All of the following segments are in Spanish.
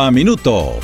a minuto.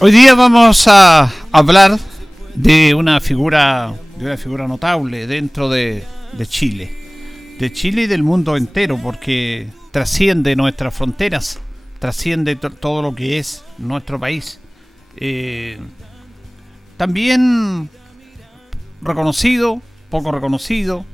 Hoy día vamos a hablar de una figura una figura notable dentro de, Chile, de Chile y del mundo entero, porque trasciende nuestras fronteras, trasciende todo lo que es nuestro país. Eh, también reconocido, poco reconocido,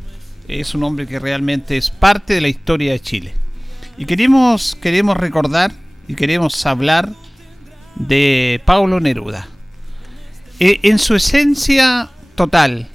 es un hombre que realmente es parte de la historia de Chile. Y queremos, queremos recordar y queremos hablar de Paulo Neruda. Eh, en su esencia total,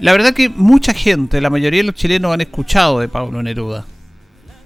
la verdad que mucha gente, la mayoría de los chilenos han escuchado de Pablo Neruda.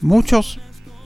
Muchos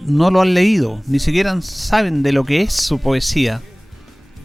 no lo han leído, ni siquiera saben de lo que es su poesía.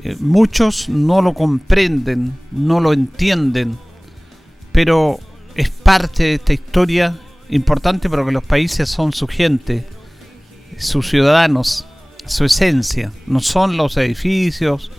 Eh, muchos no lo comprenden, no lo entienden, pero es parte de esta historia importante porque los países son su gente, sus ciudadanos, su esencia, no son los edificios,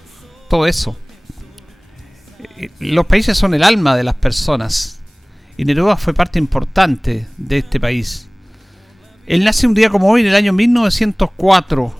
todo eso. Eh, los países son el alma de las personas y Neruda fue parte importante de este país. Él nace un día como hoy, en el año 1904,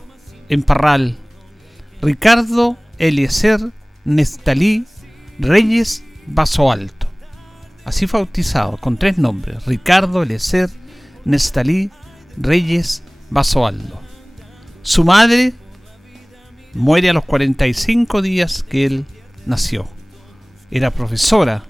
en Parral. Ricardo Eliezer Nestalí Reyes Vaso Alto. Así fue bautizado, con tres nombres. Ricardo Eliezer Nestalí Reyes Vaso Alto. Su madre muere a los 45 días que él nació era profesora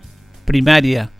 primaria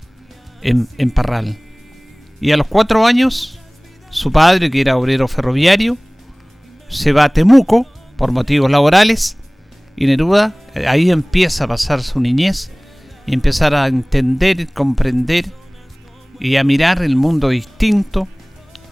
en, Parral. Y a los cuatro años, su padre, que era obrero ferroviario, se va a Temuco por motivos laborales y Neruda eh, ahí empieza a pasar su niñez y empezar a entender, comprender y a mirar el mundo distinto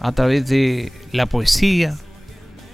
a través de la poesía,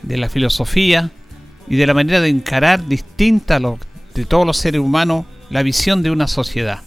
de la filosofía y de la manera de encarar distinta de todos los seres humanos la visión de una sociedad.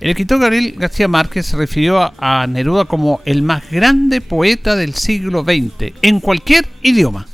El escritor Gabriel García Márquez se refirió a, Neruda como el más grande poeta del siglo XX, en cualquier idioma.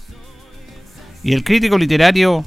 Y el crítico literario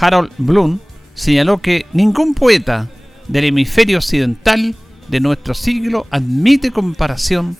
Harold Bloom señaló que ningún poeta del hemisferio occidental de nuestro siglo admite comparación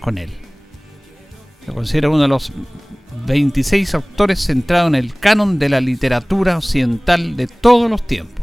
con él. Lo considera uno de los 26 autores centrados en el canon de la literatura occidental de todos los tiempos.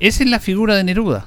Esa es la figura de Neruda.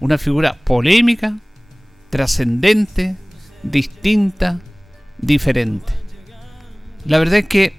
Una figura polémica, trascendente, distinta, diferente. La verdad es que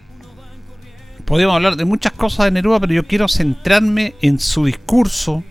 podemos hablar de muchas cosas de Neruda, pero yo quiero centrarme en su discurso,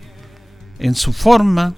en su forma,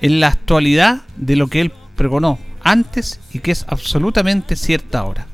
en la actualidad de lo que él pregonó antes y que es absolutamente cierta ahora.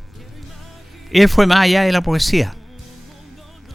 Él fue más allá de la poesía.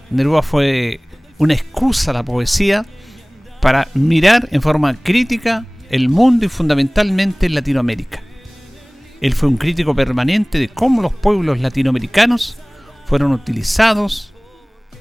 Neruda fue una excusa a la poesía para mirar en forma crítica el mundo y fundamentalmente Latinoamérica. Él fue un crítico permanente de cómo los pueblos latinoamericanos fueron utilizados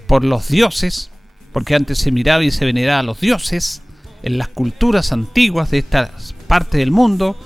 por los dioses, porque antes se miraba y se veneraba a los dioses en las culturas antiguas de esta parte del mundo,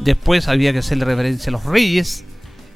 después había que hacerle reverencia a los reyes,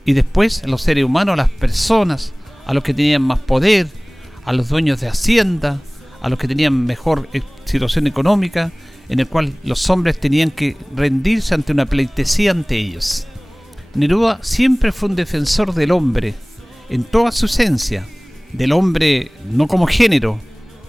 y después a los seres humanos, a las personas, a los que tenían más poder, a los dueños de hacienda, a los que tenían mejor eh, situación económica, en el cual los hombres tenían que rendirse ante una pleitesía ante ellos. Neruda siempre fue un defensor del hombre, en toda su esencia, del hombre no como género,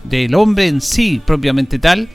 del hombre en sí propiamente tal,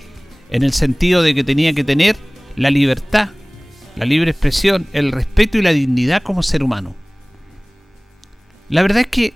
en el sentido de que tenía que tener la libertad, la libre expresión, el respeto y la dignidad como ser humano. La verdad es que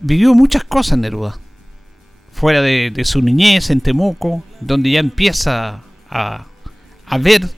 vivió muchas cosas Neruda. fuera de, su niñez en Temuco, donde ya empieza a, a, ver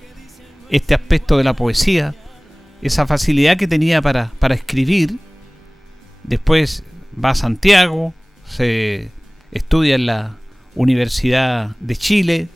este aspecto de la poesía, esa facilidad que tenía para, para escribir. Después va a Santiago, se estudia en la Universidad de Chile,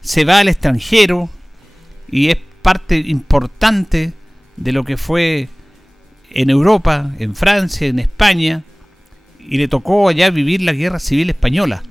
se va al extranjero y es parte importante de lo que fue en Europa, en Francia, en España, y le tocó allá vivir la guerra civil española.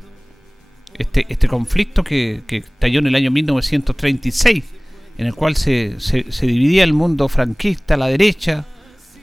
Este, este conflicto que, estalló en el año 1936, en el cual se, se, dividía el mundo franquista, la derecha,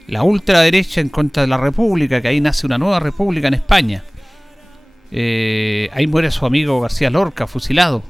la ultraderecha en contra de la república, que ahí nace una nueva república en España. Eh, ahí muere su amigo García Lorca, fusilado.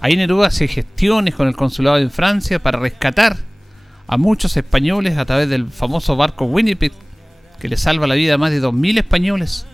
Ahí Neruda hace gestiones con el consulado en Francia para rescatar a muchos españoles a través del famoso barco Winnipeg, que le salva la vida a más de 2.000 españoles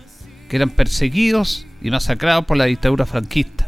que eran perseguidos y masacrados por la dictadura franquista.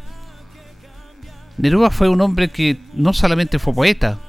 Neruda fue un hombre que no solamente fue poeta,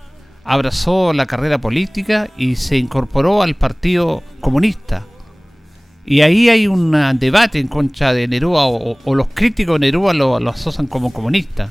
abrazó la carrera política y se incorporó al Partido Comunista. Y ahí hay un debate en contra de Neruda, o, los críticos de Neruda lo, lo asocian como comunista.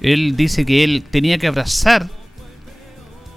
Él dice que él tenía que abrazar,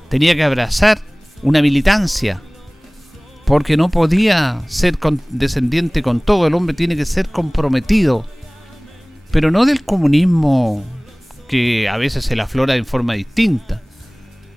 tenía que abrazar una militancia, porque no podía ser descendiente con todo, el hombre tiene que ser comprometido, pero no del comunismo que a veces se la aflora en forma distinta,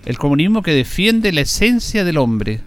el comunismo que defiende la esencia del hombre,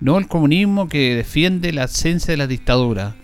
no el comunismo que defiende la esencia de la dictadura.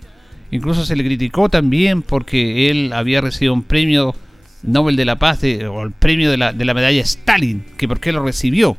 Incluso se le criticó también porque él había recibido un premio Nobel de la Paz o el premio de la medalla Stalin, que por qué lo recibió.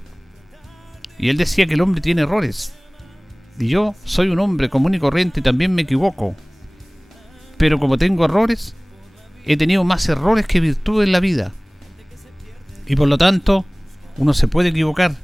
Y él decía que el hombre tiene errores. Y yo soy un hombre común y corriente y también me equivoco. Pero como tengo errores, he tenido más errores que virtudes en la vida. Y por lo tanto, uno se puede equivocar.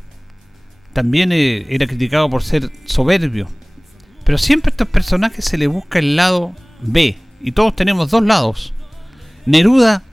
También eh, era criticado por ser soberbio. Pero siempre a estos personajes se le busca el lado B. Y todos tenemos dos lados. Neruda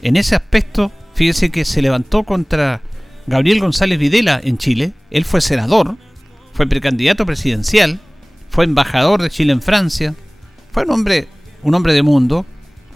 en ese aspecto, fíjese que se levantó contra Gabriel González Videla en Chile. Él fue senador, fue precandidato presidencial, fue embajador de Chile en Francia. Fue un hombre, un hombre de mundo.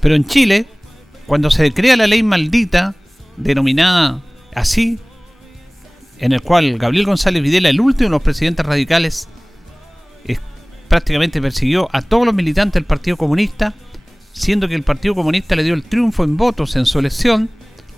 Pero en Chile, cuando se crea la ley maldita, denominada así, en el cual Gabriel González Videla, el último de los presidentes radicales, prácticamente persiguió a todos los militantes del Partido Comunista, siendo que el Partido Comunista le dio el triunfo en votos en su elección,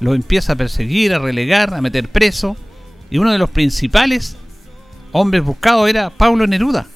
lo empieza a perseguir, a relegar, a meter preso, y uno de los principales hombres buscados era Pablo Neruda.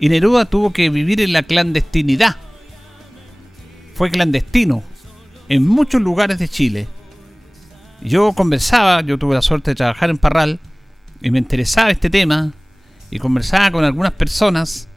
Y Neruda tuvo que vivir en la clandestinidad. Fue clandestino en muchos lugares de Chile. Yo conversaba, yo tuve la suerte de trabajar en Parral, y me interesaba este tema, y conversaba con algunas personas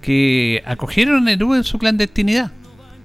que acogieron a Neruda en su clandestinidad.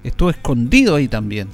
Estuvo escondido ahí también.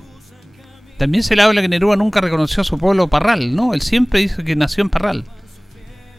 También se le habla que Neruda nunca reconoció a su pueblo Parral, ¿no? Él siempre dice que nació en Parral.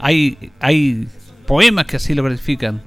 Hay, poemas que así lo verifican.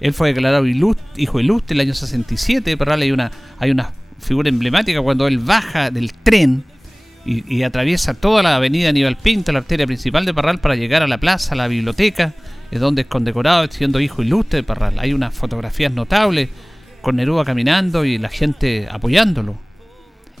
Él fue declarado hijo ilustre el año 67 de Parral. Hay una, hay una figura emblemática cuando él baja del tren y, y atraviesa toda la avenida Aníbal Pinto, la arteria principal de Parral, para llegar a la plaza, a la biblioteca es donde es condecorado siendo hijo ilustre de Parral. Hay unas fotografías notables con Neruda caminando y la gente apoyándolo.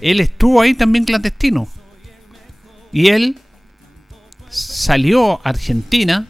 Él estuvo ahí también clandestino. Y él salió a Argentina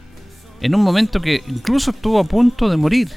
en un momento que incluso estuvo a punto de morir.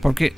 Porque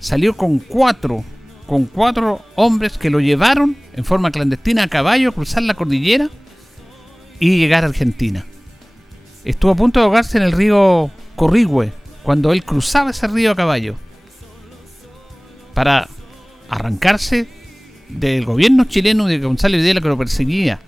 salió con cuatro, con cuatro hombres que lo llevaron en forma clandestina a caballo a cruzar la cordillera y llegar a Argentina estuvo a punto de ahogarse en el río Corrigüe cuando él cruzaba ese río a caballo para arrancarse del gobierno chileno de Gonzalo Videla que lo perseguía.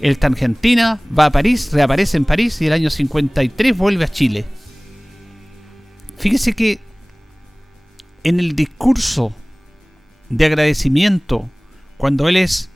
En Argentina, va a París, reaparece en París y el año 53 vuelve a Chile. Fíjese que en el discurso de agradecimiento, cuando él es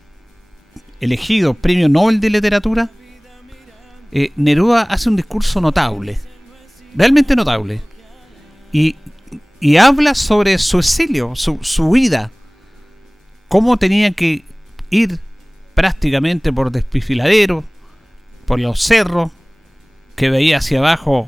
elegido premio Nobel de Literatura, eh, Neruda hace un discurso notable, realmente notable, y, habla sobre su exilio, su, su vida, cómo tenía que ir prácticamente por despifiladero, por los cerros, que veía hacia abajo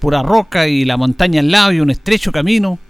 pura roca y la montaña al lado y un estrecho camino,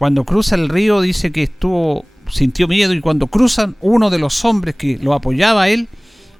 Cuando cruza el río dice que estuvo sintió miedo y cuando cruzan uno de los hombres que lo apoyaba a él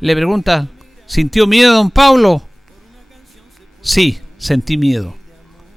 le pregunta, ¿sintió miedo don Pablo? Sí, sentí miedo.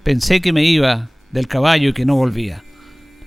Pensé que me iba del caballo y que no volvía.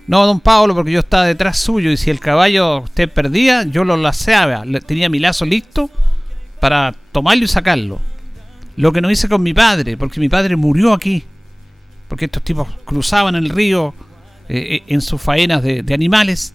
No, don Pablo, porque yo estaba detrás suyo y si el caballo usted perdía, yo lo laceaba, tenía mi lazo listo para tomarlo y sacarlo. Lo que no hice con mi padre, porque mi padre murió aquí. Porque estos tipos cruzaban el río eh, eh, en sus faenas de, animales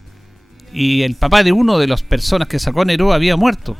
y el papá de uno de las personas que sacó Nerú había muerto.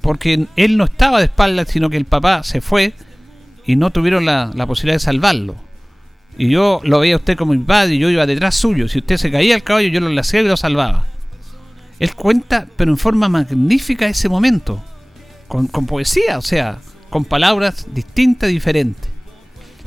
Porque él no estaba de espaldas, sino que el papá se fue y no tuvieron la posibilidad de salvarlo. Y yo lo veía a usted como mi padre y yo iba detrás suyo. Si usted se caía al caballo, yo lo hacía y lo salvaba. Él cuenta, pero en forma magnífica, ese momento. Con, con poesía, o sea, con palabras distintas, diferentes.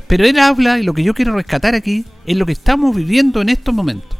Pero él habla, y lo que yo quiero rescatar aquí, es lo que estamos viviendo en estos momentos.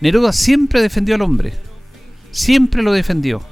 Neruda siempre defendió al hombre. Siempre lo defendió.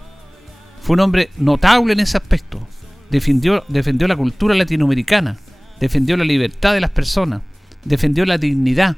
Fue un hombre notable en ese aspecto. Defendió, defendió la cultura latinoamericana. Defendió la libertad de las personas defendió la dignidad.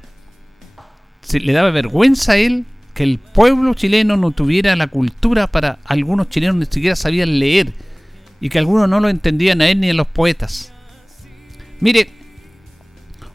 Se, le daba vergüenza a él que el pueblo chileno no tuviera la cultura para algunos chilenos ni siquiera sabían leer y que algunos no lo entendían a él ni a los poetas. Mire,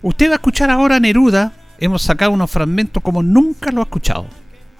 usted va a escuchar ahora a Neruda, hemos sacado unos fragmentos como nunca lo ha escuchado,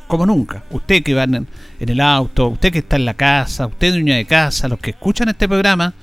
como nunca. Usted que va en, el auto, usted que está en la casa, usted dueña de casa, los que escuchan este programa,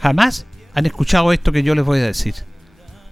jamás han escuchado esto que yo les voy a decir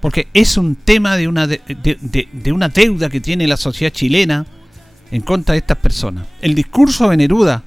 porque es un tema de una, de, una deuda que tiene la sociedad chilena en contra de estas personas. El discurso de Neruda,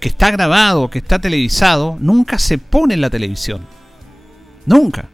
que está grabado, que está televisado, nunca se pone en la televisión. Nunca.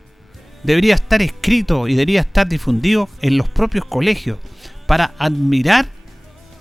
Debería estar escrito y debería estar difundido en los propios colegios para admirar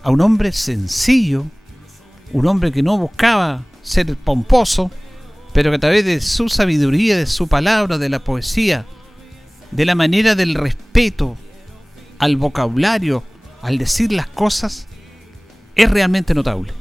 a un hombre sencillo, un hombre que no buscaba ser pomposo, pero que a través de su sabiduría, de su palabra, de la poesía, de la manera del respeto al vocabulario, al decir las cosas, es realmente notable.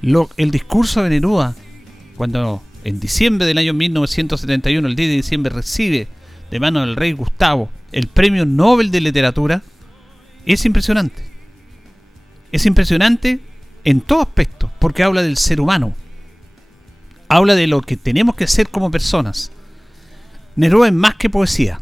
Lo, el discurso de Neruda, cuando en diciembre del año 1971, el 10 de diciembre, recibe de mano del rey Gustavo el premio Nobel de Literatura, es impresionante. Es impresionante en todo aspecto, porque habla del ser humano. Habla de lo que tenemos que ser como personas Neruda es más que poesía.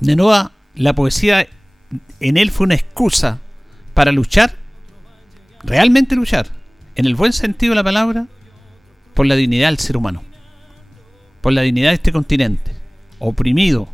Neruda, la poesía en él fue una excusa para luchar, realmente luchar, en el buen sentido de la palabra, por la dignidad del ser humano, por la dignidad de este continente, oprimido.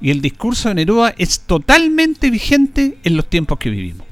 Y el discurso de Neruda es totalmente vigente en los tiempos que vivimos.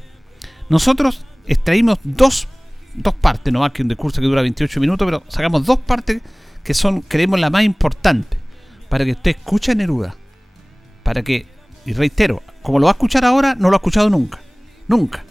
Nosotros extraímos dos, dos partes, no más que un discurso que dura 28 minutos, pero sacamos dos partes que son, creemos, la más importante para que usted escuche a Neruda. Para que, y reitero, como lo va a escuchar ahora, no lo ha escuchado nunca. Nunca.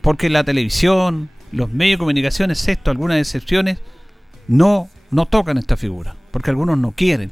Porque la televisión, los medios de comunicación, excepto algunas excepciones, no, no tocan esta figura. Porque algunos no quieren.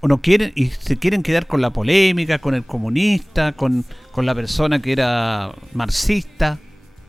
O no quieren y se quieren quedar con la polémica, con el comunista, con, con la persona que era marxista.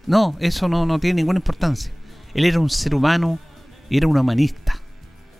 No, eso no, no tiene ninguna importancia. Él era un ser humano y era un humanista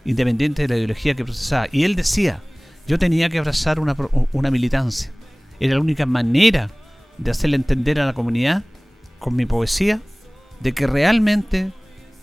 independiente de la ideología que procesaba. Y él decía, yo tenía que abrazar una, una militancia. Era la única manera de hacerle entender a la comunidad, con mi poesía, de que realmente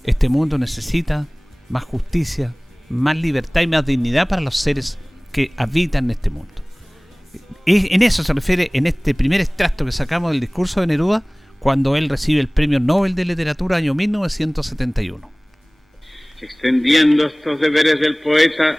este mundo necesita más justicia, más libertad y más dignidad para los seres que habitan este mundo. En eso se refiere en este primer extracto que sacamos del discurso de Neruda cuando él recibe el Premio Nobel de Literatura año 1971 extendiendo estos deberes del poeta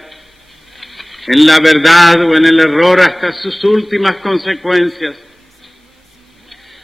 en la verdad o en el error hasta sus últimas consecuencias,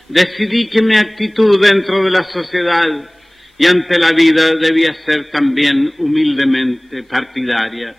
decidí que mi actitud dentro de la sociedad y ante la vida debía ser también humildemente partidaria.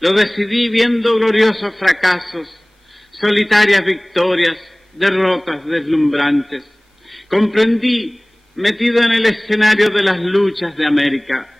Lo decidí viendo gloriosos fracasos, solitarias victorias, derrotas deslumbrantes. Comprendí, metido en el escenario de las luchas de América,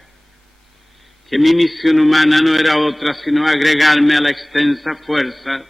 que mi misión humana no era otra sino agregarme a la extensa fuerza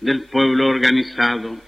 del pueblo organizado,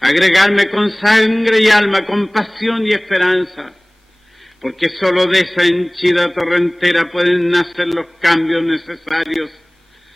agregarme con sangre y alma, con pasión y esperanza, porque sólo de esa henchida torrentera pueden nacer los cambios necesarios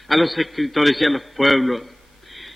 a los escritores y a los pueblos.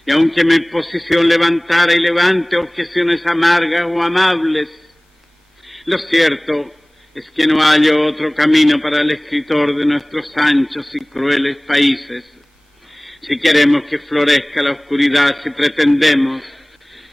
y aunque mi posición levantara y levante objeciones amargas o amables, lo cierto es que no hay otro camino para el escritor de nuestros anchos y crueles países. Si queremos que florezca la oscuridad, si pretendemos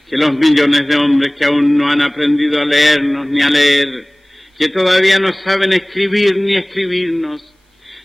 que los millones de hombres que aún no han aprendido a leernos ni a leer, que todavía no saben escribir ni escribirnos,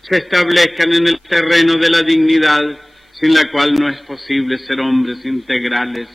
se establezcan en el terreno de la dignidad, sin la cual no es posible ser hombres integrales.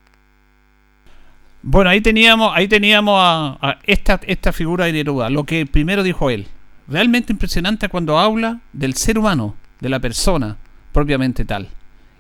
Bueno, ahí teníamos, ahí teníamos a, esta, esta figura de Neruda, lo que primero dijo él. Realmente impresionante cuando habla del ser humano, de la persona propiamente tal.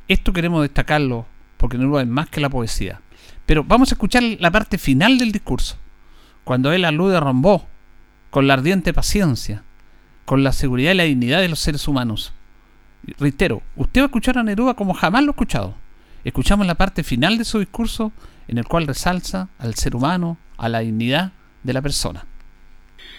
Esto queremos destacarlo porque Neruda es más que la poesía. Pero vamos a escuchar la parte final del discurso, cuando él alude a Rombó, con la ardiente paciencia, con la seguridad y la dignidad de los seres humanos. Reitero, usted va a escuchar a Neruda como jamás lo ha escuchado. Escuchamos la parte final de su discurso en el cual resalza al ser humano, a la dignidad de la persona.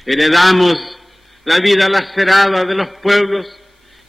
Heredamos la vida lacerada de los pueblos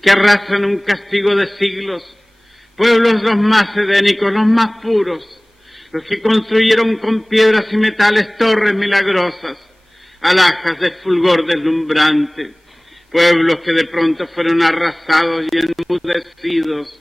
que arrastran un castigo de siglos, pueblos los más edénicos, los más puros, los que construyeron con piedras y metales torres milagrosas, alhajas de fulgor deslumbrante, pueblos que de pronto fueron arrasados y enmudecidos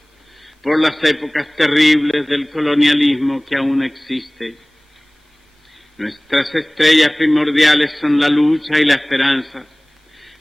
por las épocas terribles del colonialismo que aún existe. Nuestras estrellas primordiales son la lucha y la esperanza,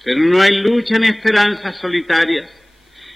pero no hay lucha ni esperanza solitarias.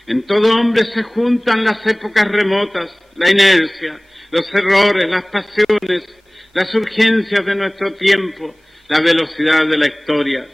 En todo hombre se juntan las épocas remotas, la inercia, los errores, las pasiones, las urgencias de nuestro tiempo, la velocidad de la historia.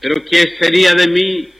Pero ¿qué sería de mí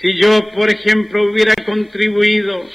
si yo, por ejemplo, hubiera contribuido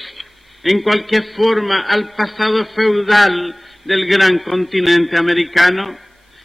en cualquier forma al pasado feudal del gran continente americano?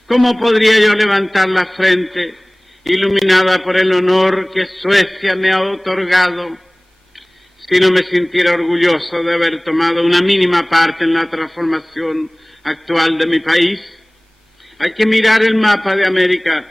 ¿Cómo podría yo levantar la frente, iluminada por el honor que Suecia me ha otorgado, si no me sintiera orgulloso de haber tomado una mínima parte en la transformación actual de mi país? Hay que mirar el mapa de América,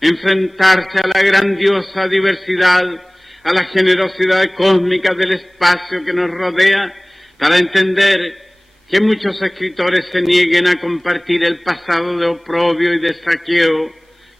enfrentarse a la grandiosa diversidad, a la generosidad cósmica del espacio que nos rodea, para entender que muchos escritores se nieguen a compartir el pasado de oprobio y de saqueo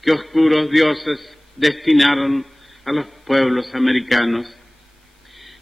que oscuros dioses destinaron a los pueblos americanos.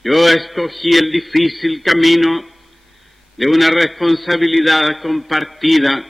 Yo escogí el difícil camino de una responsabilidad compartida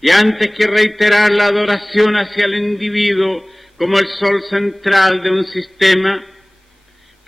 y antes que reiterar la adoración hacia el individuo como el sol central de un sistema,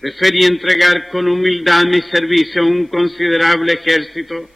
preferí entregar con humildad mi servicio a un considerable ejército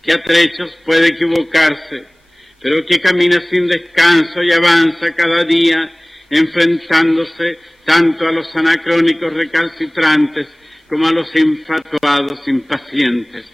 que a trechos puede equivocarse, pero que camina sin descanso y avanza cada día enfrentándose tanto a los anacrónicos recalcitrantes como a los infatuados impacientes.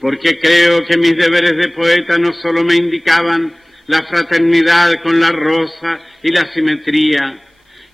Porque creo que mis deberes de poeta no solo me indicaban la fraternidad con la rosa y la simetría,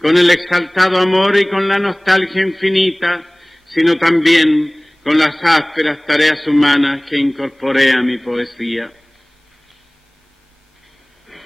con el exaltado amor y con la nostalgia infinita, sino también con las ásperas tareas humanas que incorporé a mi poesía.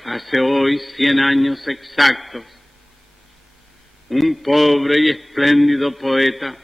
Hace hoy cien años exactos, un pobre y espléndido poeta,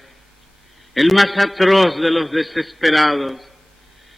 el más atroz de los desesperados,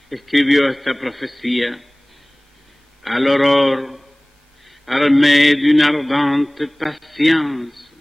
escribió esta profecía. À l'aurore, armés d'une ardente patience,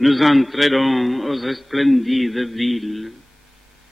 nous entrerons aux espléndides villes.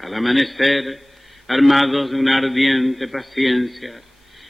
Al amanecer, armados de una ardiente paciencia,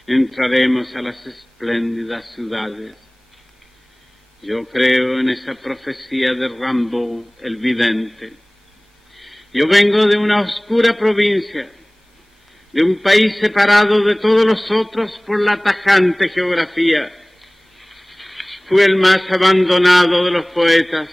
entraremos a las espléndidas ciudades. Yo creo en esa profecía de Rambo, el vidente yo vengo de una oscura provincia, de un país separado de todos los otros por la tajante geografía. Fui el más abandonado de los poetas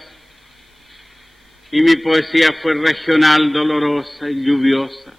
y mi poesía fue regional, dolorosa y lluviosa,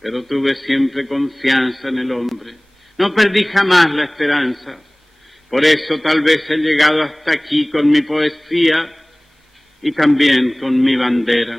pero tuve siempre confianza en el hombre. No perdí jamás la esperanza. Por eso tal vez he llegado hasta aquí con mi poesía y también con mi bandera.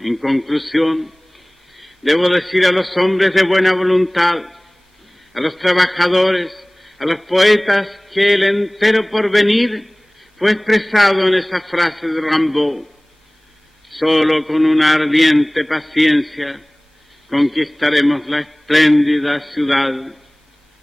En conclusión, debo decir a los hombres de buena voluntad, a los trabajadores, a los poetas, que el entero porvenir fue expresado en esa frase de Rambaud. Solo con una ardiente paciencia conquistaremos la espléndida ciudad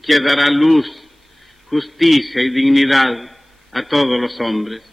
que dará luz, justicia y dignidad a todos los hombres.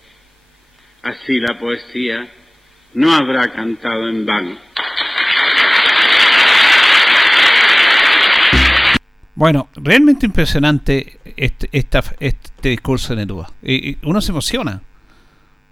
Así la poesía no habrá cantado en vano. Bueno, realmente impresionante este, este discurso de Neruda. Y, uno se emociona,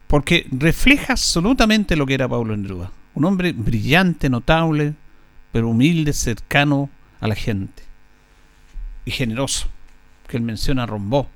porque refleja absolutamente lo que era Pablo Neruda. Un hombre brillante, notable, pero humilde, cercano a la gente. Y generoso, que él menciona a Rombó,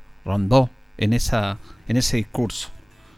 en, esa, en ese discurso.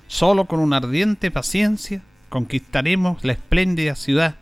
Solo con una ardiente paciencia conquistaremos la espléndida ciudad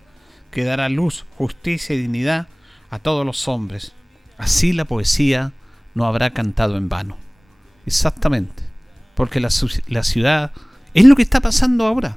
que dará luz, justicia y dignidad a todos los hombres Así la poesía no habrá cantado en vano. Exactamente. Porque la, ciudad es lo que está pasando ahora.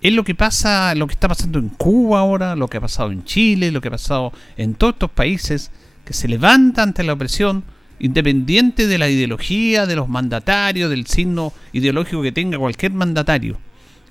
Es lo que pasa, lo que está pasando en Cuba ahora, lo que ha pasado en Chile, lo que ha pasado en todos estos países que se levantan ante la opresión, independiente de la ideología, de los mandatarios, del signo ideológico que tenga cualquier mandatario.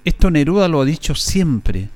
Esto Neruda lo ha dicho siempre,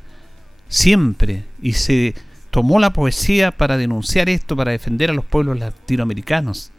siempre, y se tomó la poesía para denunciar esto, para defender a los pueblos latinoamericanos.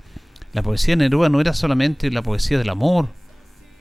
La poesía de Neruda no era solamente la poesía del amor,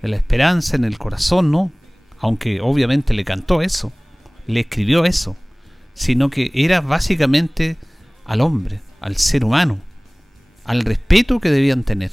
de la esperanza en el corazón, no, aunque obviamente le cantó eso, le escribió eso, sino que era básicamente al hombre, al ser humano, al respeto que debían tener.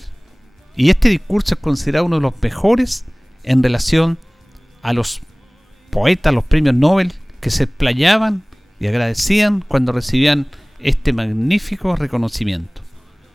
Y este discurso es considerado uno de los mejores en relación a los poetas, los premios Nobel, que se explayaban y agradecían cuando recibían este magnífico reconocimiento.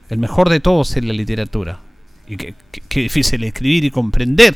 El mejor de todos en la literatura. Y que, difícil escribir y comprender.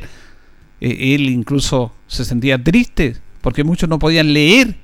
Eh, él incluso se sentía triste porque muchos no podían leer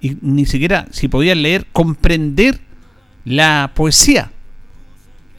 y ni siquiera si podían leer comprender la poesía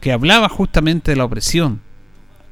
que hablaba justamente de la opresión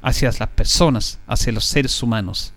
hacia las personas, hacia los seres humanos.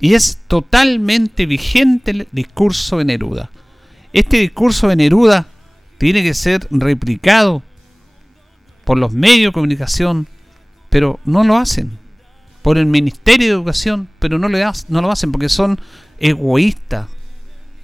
Y es totalmente vigente el discurso de Neruda. Este discurso de Neruda tiene que ser replicado por los medios de comunicación, pero no lo hacen. Por el Ministerio de Educación, pero no, no lo hacen porque son egoístas,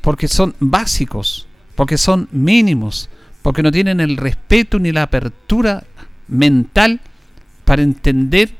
porque son básicos, porque son mínimos, porque no tienen el respeto ni la apertura mental para entender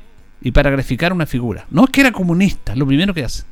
y para graficar una figura. No es que era comunista, lo primero que hace.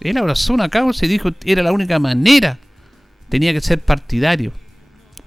Él abrazó una causa y dijo que era la única manera tenía que ser partidario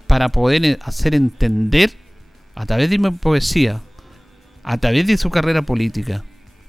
para poder eh, hacer entender a través de mi poesía, a través de su carrera política.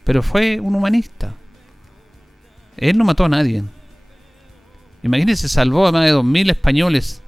Pero fue un humanista. Él no mató a nadie. Imagínense, salvó a más de 2.000 españoles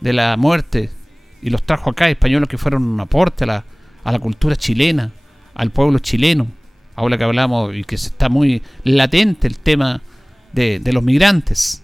de la muerte y los trajo acá, españoles que fueron un aporte a la, a la cultura chilena, al pueblo chileno. Ahora que hablamos y que está muy latente el tema de, de los migrantes.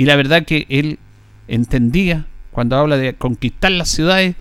Y la verdad que él entendía, cuando habla de conquistar las ciudades,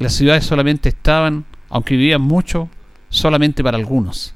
las ciudades solamente estaban, aunque vivían mucho, solamente para algunos.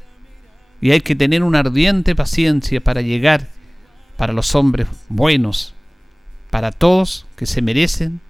Y hay que tener una ardiente paciencia para llegar para los hombres buenos, para todos que se merecen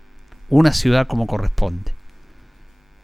una ciudad como corresponde.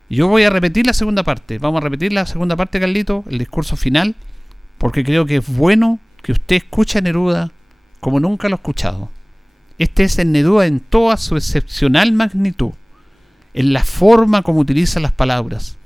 Yo voy a repetir la segunda parte. Vamos a repetir la segunda parte, Carlito, el discurso final, porque creo que es bueno que usted escuche a Neruda como nunca lo ha escuchado. Este es el Neruda en toda su excepcional magnitud, en la forma como utiliza las palabras,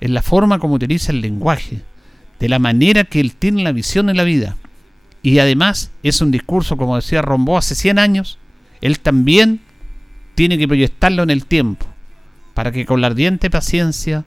en la forma como utiliza el lenguaje, de la manera que él tiene la visión en la vida. Y además es un discurso, como decía Rombó hace 100 años, él también tiene que proyectarlo en el tiempo, para que con la ardiente paciencia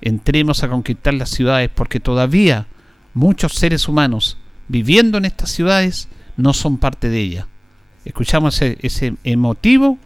entremos a conquistar las ciudades, porque todavía muchos seres humanos viviendo en estas ciudades no son parte de ellas escuchamos ese, emotivo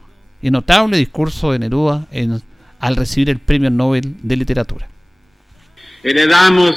y notable discurso de Neruda al recibir el Premio Nobel de Literatura. Heredamos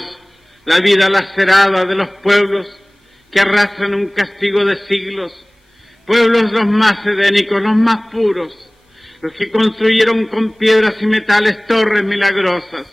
la vida lacerada de los pueblos que arrastran un castigo de siglos, pueblos los más edénicos, los más puros, los que construyeron con piedras y metales torres milagrosas,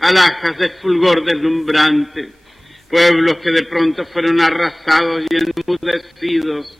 alhajas de fulgor deslumbrante, pueblos que de pronto fueron arrasados y enmudecidos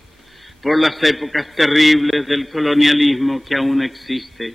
por las épocas terribles del colonialismo que aún existe.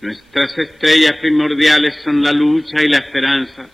Nuestras estrellas primordiales son la lucha y la esperanza,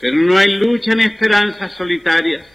pero no hay lucha ni esperanza solitarias.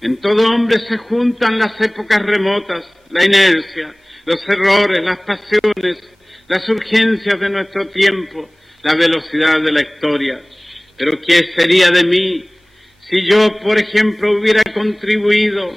En todo hombre se juntan las épocas remotas, la inercia, los errores, las pasiones, las urgencias de nuestro tiempo, la velocidad de la historia. Pero ¿qué sería de mí si yo, por ejemplo, hubiera contribuido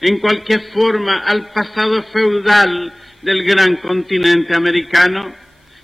en cualquier forma al pasado feudal del gran continente americano?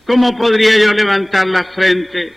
¿Cómo podría yo levantar la frente,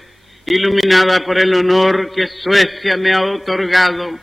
iluminada por el honor que Suecia me ha otorgado,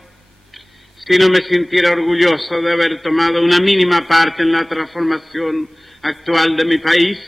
si no me sintiera orgulloso de haber tomado una mínima parte en la transformación actual de mi país?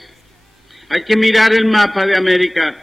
Hay que mirar el mapa de América,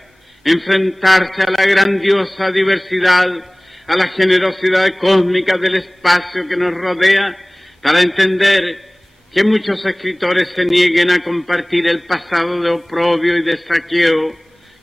enfrentarse a la grandiosa diversidad a la generosidad cósmica del espacio que nos rodea para entender que muchos escritores se nieguen a compartir el pasado de oprobio y de saqueo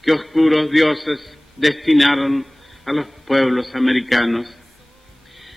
que oscuros dioses destinaron a los pueblos americanos.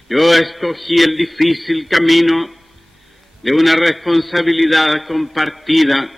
Yo escogí el difícil camino de una responsabilidad compartida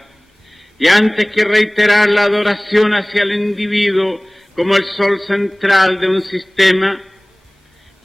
y antes que reiterar la adoración hacia el individuo como el sol central de un sistema,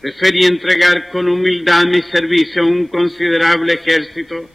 preferí entregar con humildad mi servicio a un considerable ejército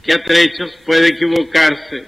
que a trechos puede equivocarse,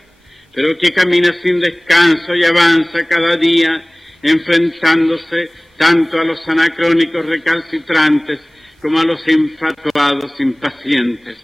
pero que camina sin descanso y avanza cada día enfrentándose tanto a los anacrónicos recalcitrantes como a los infatuados impacientes.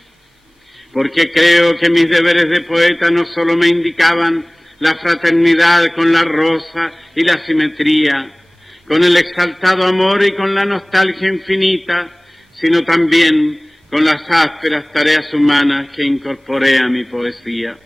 Porque creo que mis deberes de poeta no solo me indicaban la fraternidad con la rosa y la simetría, con el exaltado amor y con la nostalgia infinita, sino también con las ásperas tareas humanas que incorporé a mi poesía.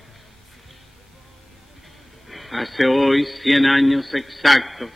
Hace hoy cien años exactos,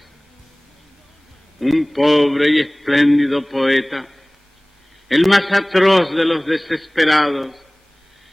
un pobre y espléndido poeta, el más atroz de los desesperados,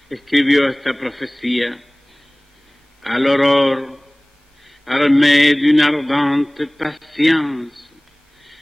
escribió esta profecía. Al horror armés d'une ardente patience,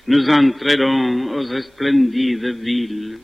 nous entrerons aux espléndides villes.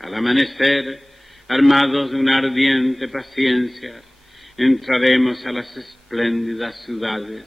Al amanecer, armados de una ardiente paciencia, entraremos a las espléndidas ciudades.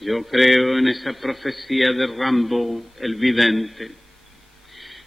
Yo creo en esa profecía de Rambo, el vidente.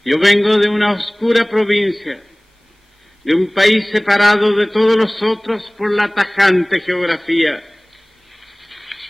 Yo vengo de una oscura provincia, de un país separado de todos los otros por la tajante geografía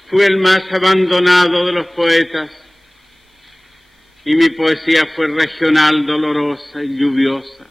Fui el más abandonado de los poetas y mi poesía fue regional, dolorosa y lluviosa,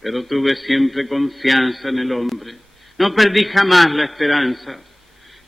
pero tuve siempre confianza en el hombre. No perdí jamás la esperanza.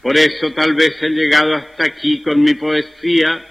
Por eso tal vez he llegado hasta aquí con mi poesía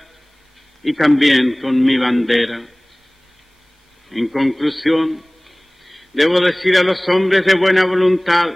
y también con mi bandera. En conclusión, debo decir a los hombres de buena voluntad,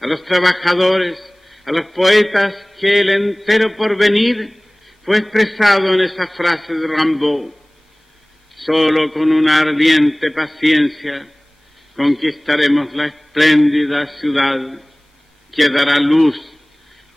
a los trabajadores, a los poetas que el entero porvenir fue expresado en esa frase de Rambaud. Solo con una ardiente paciencia conquistaremos la espléndida ciudad que dará luz,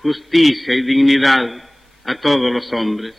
justicia y dignidad a todos los hombres.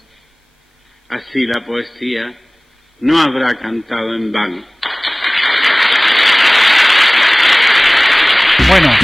Así la poesía no habrá cantado en vano. Bueno,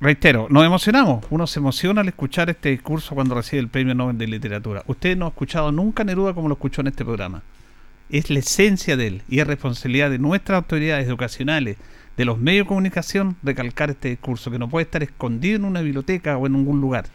reitero, nos emocionamos. Uno se emociona al escuchar este discurso cuando recibe el Premio Nobel de Literatura. Usted no ha escuchado nunca Neruda como lo escuchó en este programa. Es la esencia de él y es responsabilidad de nuestras autoridades educacionales, de los medios de comunicación, recalcar este discurso, que no puede estar escondido en una biblioteca o en algún lugar.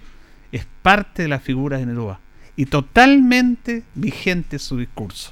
Es parte de la figura de Neruda y totalmente vigente su discurso.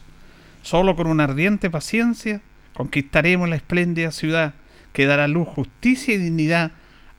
Solo con una ardiente paciencia conquistaremos la espléndida ciudad que dará luz, justicia y dignidad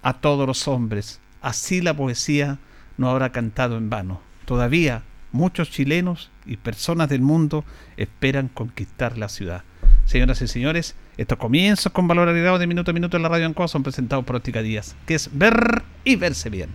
a todos los hombres. Así la poesía no habrá cantado en vano. Todavía muchos chilenos y personas del mundo esperan conquistar la ciudad. Señoras y señores, estos comienzos con valor agregado de minuto a minuto en la radio Ancoa son presentados por Óptica Díaz, que es ver y verse bien.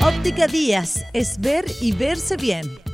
Óptica Díaz es ver y verse bien.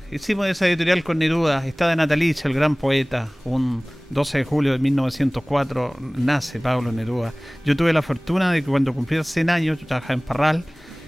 Hicimos esa editorial con Neruda. Está de natalicio, el gran poeta. Un 12 de julio de 1904 nace Pablo Neruda. Yo tuve la fortuna de que cuando cumplía 100 años, yo trabajaba en Parral,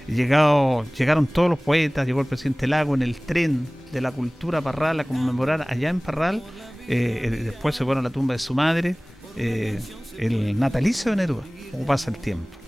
Llegado, llegaron todos los poetas, llegó el presidente Lago en el tren de la cultura Parral a conmemorar allá en Parral. Eh, después se fueron a la tumba de su madre, eh, el natalicio de Neruda, como pasa el tiempo.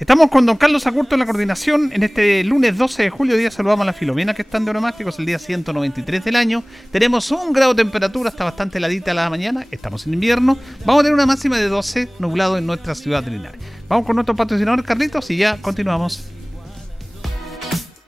Estamos con don Carlos Acurto en la coordinación. En este lunes 12 de julio, día saludamos a la Filomena que están de onomásticos, el día 193 del año. Tenemos un grado de temperatura, está bastante heladita la mañana, estamos en invierno. Vamos a tener una máxima de 12 nublado en nuestra ciudad de Linares. Vamos con nuestro patrocinador Carlitos y ya continuamos.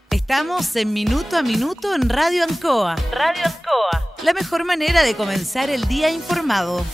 Estamos en Minuto a Minuto en Radio Ancoa. Radio Ancoa. La mejor manera de comenzar el día informado.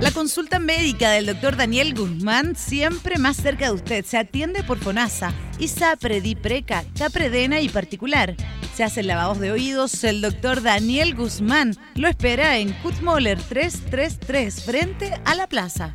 La consulta médica del doctor Daniel Guzmán siempre más cerca de usted. Se atiende por FONASA, ISAPRE, DIPRECA, CAPREDENA y particular. Se hacen lavados de oídos. El doctor Daniel Guzmán lo espera en Kutmoller 333 frente a la plaza.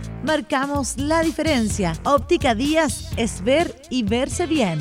Marcamos la diferencia. Óptica Díaz es ver y verse bien.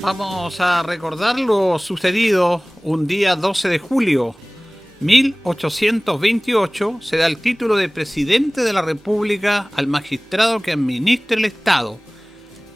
Vamos a recordar lo sucedido un día 12 de julio 1828. Se da el título de presidente de la República al magistrado que administra el Estado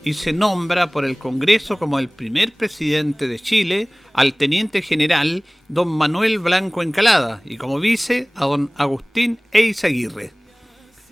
y se nombra por el Congreso como el primer presidente de Chile al teniente general don Manuel Blanco Encalada y como vice a don Agustín Eizaguirre.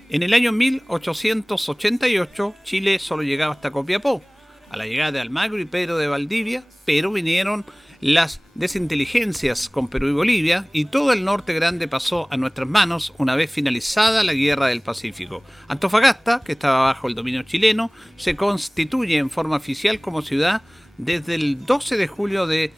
En el año 1888 Chile solo llegaba hasta Copiapó a la llegada de Almagro y Pedro de Valdivia, pero vinieron las desinteligencias con Perú y Bolivia y todo el norte grande pasó a nuestras manos una vez finalizada la guerra del Pacífico. Antofagasta, que estaba bajo el dominio chileno, se constituye en forma oficial como ciudad desde el 12 de julio de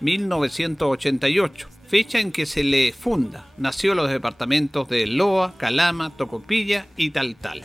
1988, fecha en que se le funda. Nació los departamentos de Loa, Calama, Tocopilla y Taltal.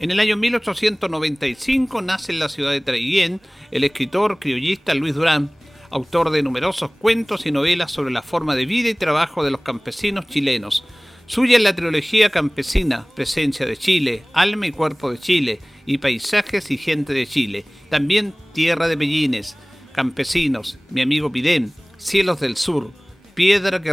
En el año 1895 nace en la ciudad de Traiguén el escritor criollista Luis Durán, autor de numerosos cuentos y novelas sobre la forma de vida y trabajo de los campesinos chilenos. Suya es la trilogía campesina, Presencia de Chile, Alma y Cuerpo de Chile, y Paisajes y Gente de Chile. También Tierra de Bellines, Campesinos, Mi amigo Pidén, Cielos del Sur, Piedra que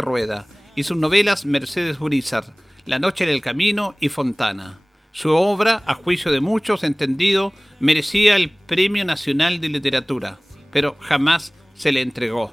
Rueda, y sus novelas Mercedes Urizar, La Noche en el Camino y Fontana. Su obra, a juicio de muchos entendido, merecía el Premio Nacional de Literatura, pero jamás se le entregó.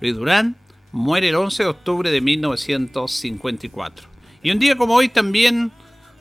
Luis Durán muere el 11 de octubre de 1954. Y un día como hoy también,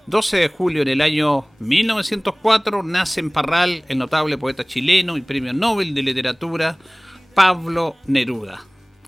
12 de julio en el año 1904, nace en Parral el notable poeta chileno y Premio Nobel de Literatura Pablo Neruda.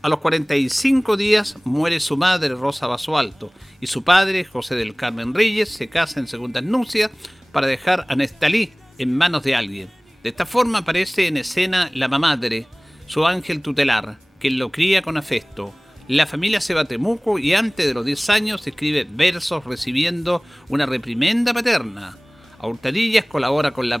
A los 45 días muere su madre Rosa Basualto y su padre José del Carmen Reyes se casa en segunda nupcia para dejar a Nestalí en manos de alguien. De esta forma aparece en escena la mamadre, su ángel tutelar, que lo cría con afecto. La familia se va a Temuco y antes de los 10 años escribe versos recibiendo una reprimenda paterna. A Hurtadillas colabora con la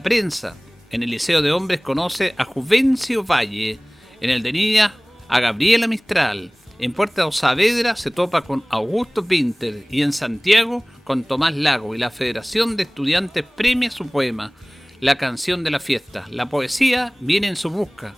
prensa. En el Liceo de Hombres conoce a Juvencio Valle. En el de Niña a Gabriela Mistral. En Puerta de Saavedra se topa con Augusto Pinter y en Santiago con Tomás Lago y la Federación de Estudiantes premia su poema, La canción de la fiesta. La poesía viene en su busca.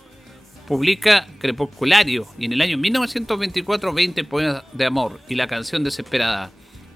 Publica Crepusculario y en el año 1924 20 poemas de amor y la canción desesperada.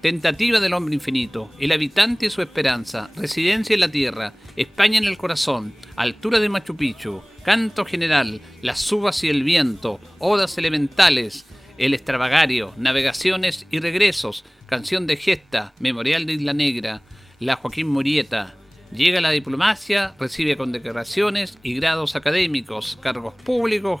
Tentativa del hombre infinito, el habitante y su esperanza, residencia en la tierra, España en el corazón, altura de Machu Picchu, canto general, las uvas y el viento, odas elementales, el extravagario, navegaciones y regresos, canción de gesta, memorial de Isla Negra, la Joaquín Murieta. Llega la diplomacia, recibe condecoraciones y grados académicos, cargos públicos,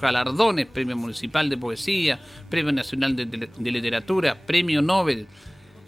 galardones, Premio Municipal de Poesía, Premio Nacional de, de Literatura, Premio Nobel.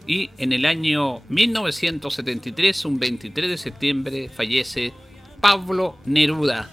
Y en el año 1973, un 23 de septiembre, fallece Pablo Neruda,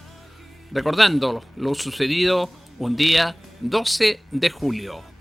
recordando lo sucedido un día 12 de julio.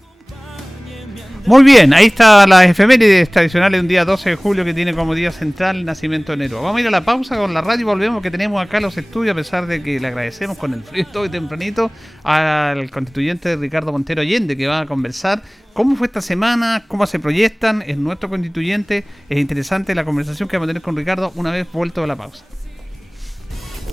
Muy bien, ahí está la efemérides tradicionales de un día 12 de julio que tiene como día central el nacimiento de Neruda. Vamos a ir a la pausa con la radio y volvemos que tenemos acá los estudios, a pesar de que le agradecemos con el frío todo y tempranito al constituyente Ricardo Montero Allende que va a conversar cómo fue esta semana, cómo se proyectan, es nuestro constituyente. Es interesante la conversación que vamos a tener con Ricardo una vez vuelto de la pausa.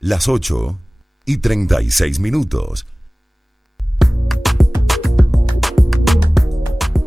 Las 8 y 36 minutos.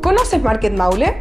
¿Conoces Market Maule?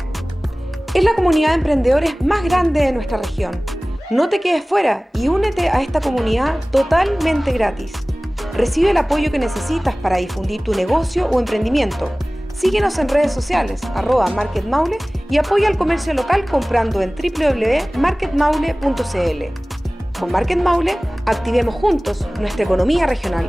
Es la comunidad de emprendedores más grande de nuestra región. No te quedes fuera y únete a esta comunidad totalmente gratis. Recibe el apoyo que necesitas para difundir tu negocio o emprendimiento. Síguenos en redes sociales, arroba y apoya al comercio local comprando en www.marketmaule.cl. Con Market Maule, activemos juntos nuestra economía regional.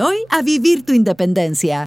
hoy a vivir tu independencia.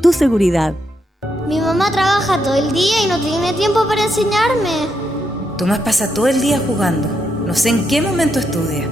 tu seguridad. Mi mamá trabaja todo el día y no tiene tiempo para enseñarme. Tomás pasa todo el día jugando. No sé en qué momento estudia.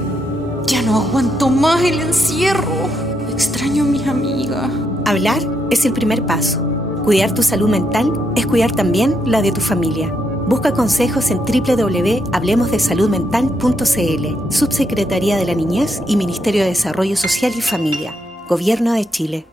Ya no aguanto más el encierro. Extraño a mis amigas. Hablar es el primer paso. Cuidar tu salud mental es cuidar también la de tu familia. Busca consejos en www.hablemosdesaludmental.cl, Subsecretaría de la Niñez y Ministerio de Desarrollo Social y Familia, Gobierno de Chile.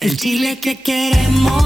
El Chile que queremos.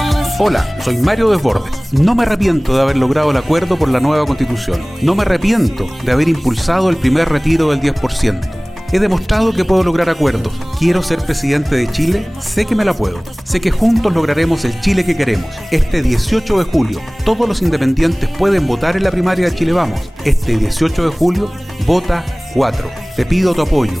Hola, soy Mario Desbordes. No me arrepiento de haber logrado el acuerdo por la nueva constitución. No me arrepiento de haber impulsado el primer retiro del 10%. He demostrado que puedo lograr acuerdos. Quiero ser presidente de Chile. Sé que me la puedo. Sé que juntos lograremos el Chile que queremos. Este 18 de julio, todos los independientes pueden votar en la primaria de Chile Vamos. Este 18 de julio, vota 4. Te pido tu apoyo.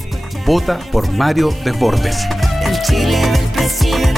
Vota por Mario Desbordes. Chile del presidente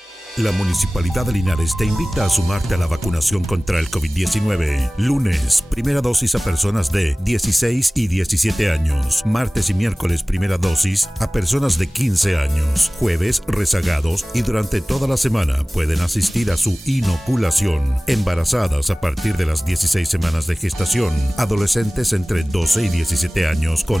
La Municipalidad de Linares te invita a sumarte a la vacunación contra el COVID-19. Lunes, primera dosis a personas de 16 y 17 años. Martes y miércoles, primera dosis a personas de 15 años. Jueves, rezagados y durante toda la semana pueden asistir a su inoculación. Embarazadas a partir de las 16 semanas de gestación. Adolescentes entre 12 y 17 años con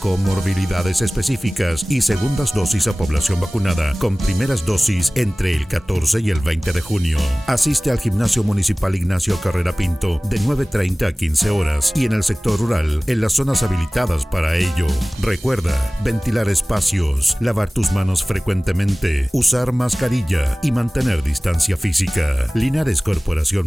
comorbilidades específicas y segundas dosis a población vacunada con primeras dosis entre el 14 y el 20 de junio. Asiste al Gimnasio Municipal Ignacio Carrera Pinto de 9.30 a 15 horas y en el sector rural en las zonas habilitadas para ello. Recuerda, ventilar espacios, lavar tus manos frecuentemente, usar mascarilla y mantener distancia física. Linares Corporación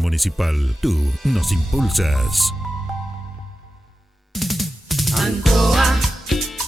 Municipal, tú nos impulsas. Ancoa,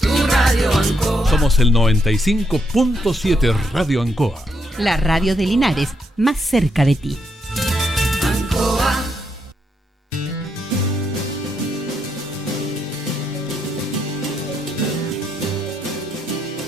tu radio Ancoa. Somos el 95.7 Radio Ancoa la radio de Linares, más cerca de ti.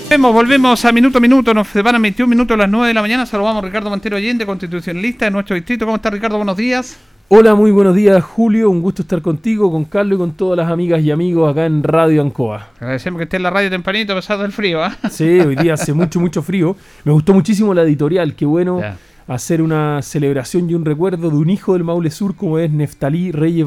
Volvemos, volvemos a minuto a minuto, nos separan 21 minutos a las 9 de la mañana, saludamos a Ricardo Mantero Allende, constitucionalista de nuestro distrito. ¿Cómo está Ricardo? Buenos días. Hola, muy buenos días Julio, un gusto estar contigo, con Carlos y con todas las amigas y amigos acá en Radio Ancoa. Agradecemos que esté en la radio tempranito a pesar del frío. ¿ah? Sí, hoy día hace mucho, mucho frío. Me gustó muchísimo la editorial, qué bueno hacer una celebración y un recuerdo de un hijo del Maule Sur como es Neftalí Reyes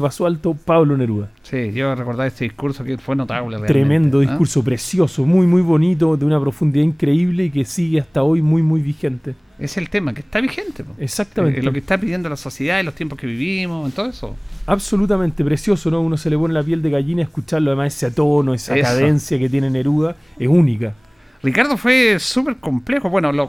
Basualto, Pablo Neruda. Sí, yo recordar este discurso que fue notable. Tremendo discurso, precioso, muy, muy bonito, de una profundidad increíble y que sigue hasta hoy muy, muy vigente. Es el tema que está vigente. Exactamente. Eh, lo que está pidiendo la sociedad y los tiempos que vivimos, en todo eso. Absolutamente precioso, ¿no? Uno se le pone la piel de gallina escucharlo, además ese tono, esa cadencia que tiene Neruda, es única. Ricardo fue súper complejo. Bueno, lo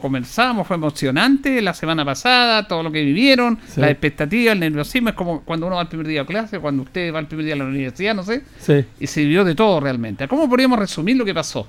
comenzamos, fue emocionante la semana pasada, todo lo que vivieron, la expectativa, el nerviosismo. Es como cuando uno va al primer día de clase, cuando usted va al primer día a la universidad, no sé. Sí. Y se vivió de todo realmente. ¿Cómo podríamos resumir lo que pasó?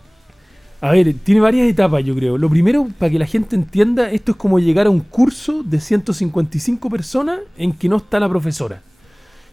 A ver, tiene varias etapas, yo creo. Lo primero, para que la gente entienda, esto es como llegar a un curso de 155 personas en que no está la profesora.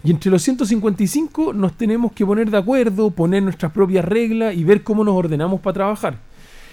Y entre los 155 nos tenemos que poner de acuerdo, poner nuestras propias reglas y ver cómo nos ordenamos para trabajar.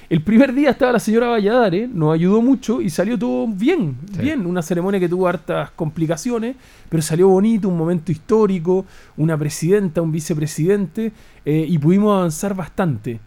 El primer día estaba la señora Valladares, nos ayudó mucho y salió todo bien, bien. Una ceremonia que tuvo hartas complicaciones, pero salió bonito, un momento histórico, una presidenta, un vicepresidente, eh, y pudimos avanzar bastante.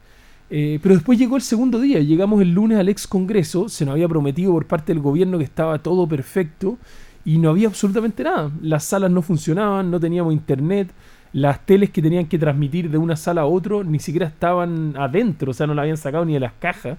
Eh, pero después llegó el segundo día, llegamos el lunes al ex Congreso, se nos había prometido por parte del gobierno que estaba todo perfecto y no había absolutamente nada. Las salas no funcionaban, no teníamos internet, las teles que tenían que transmitir de una sala a otra ni siquiera estaban adentro, o sea, no la habían sacado ni de las cajas.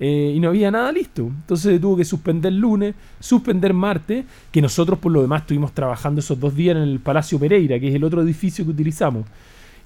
Eh, y no había nada listo. Entonces tuvo que suspender lunes, suspender martes, que nosotros por lo demás estuvimos trabajando esos dos días en el Palacio Pereira, que es el otro edificio que utilizamos.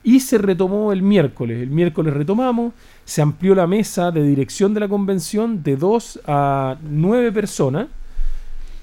Y se retomó el miércoles. El miércoles retomamos, se amplió la mesa de dirección de la convención de dos a nueve personas.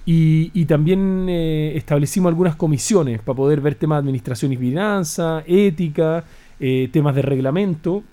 Y, también eh, establecimos algunas comisiones para poder ver temas de administración y finanzas, ética, eh, temas de reglamento.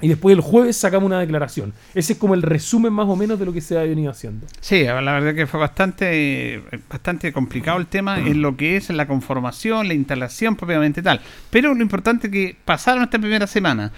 Y después el jueves sacamos una declaración. Ese es como el resumen más o menos de lo que se ha venido haciendo. Sí, la verdad que fue bastante, bastante complicado el tema en lo que es la conformación, la instalación propiamente tal. Pero lo importante es que pasaron esta primera semana.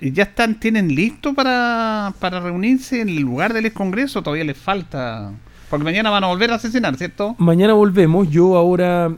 ¿Ya están, tienen listo para, para reunirse en el lugar del Congreso? Todavía les falta... Porque mañana van a volver a asesinar, ¿cierto? Mañana volvemos. Yo ahora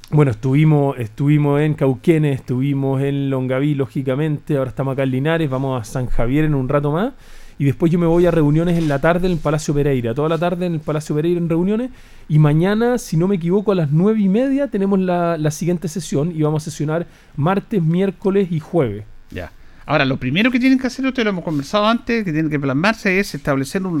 bueno, estuvimos, estuvimos en Cauquenes, estuvimos en Longaví, lógicamente, ahora estamos acá en Linares, vamos a San Javier en un rato más, y después yo me voy a reuniones en la tarde en el Palacio Pereira, toda la tarde en el Palacio Pereira en reuniones, y mañana, si no me equivoco, a las nueve y media tenemos la, la siguiente sesión, y vamos a sesionar martes, miércoles y jueves. Ya. Ahora, lo primero que tienen que hacer, ustedes lo hemos conversado antes, que tienen que plasmarse es establecer un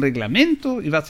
reglamento, y va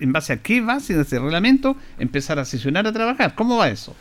en base a qué base de ese reglamento empezar a sesionar a trabajar. ¿Cómo va eso?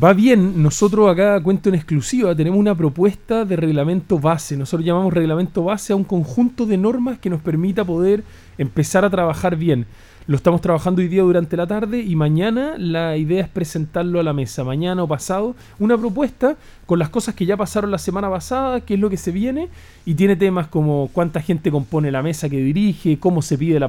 Va bien, nosotros acá, cuento en exclusiva, tenemos una propuesta de reglamento base. Nosotros llamamos reglamento base a un conjunto de normas que nos permita poder empezar a trabajar bien. Lo estamos trabajando hoy día durante la tarde y mañana la idea es presentarlo a la mesa, mañana o pasado, una propuesta con las cosas que ya pasaron la semana pasada, qué es lo que se viene, y tiene temas como cuánta gente compone la mesa que dirige, cómo se pide la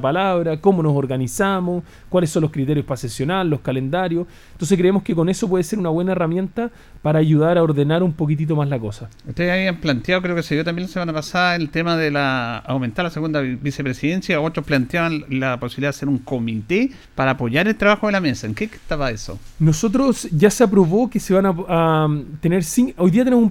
palabra, cómo nos organizamos, cuáles son los criterios para sesionar, los calendarios. Entonces creemos que con eso puede ser una buena herramienta para ayudar a ordenar un poquitito más la cosa. Ustedes habían planteado, creo que se dio también la semana pasada, el tema de la aumentar la segunda vicepresidencia, otros planteaban la posibilidad de hacer un comité para apoyar el trabajo de la mesa. ¿En qué estaba eso? Nosotros ya se aprobó que se van a, tener hoy día tenemos un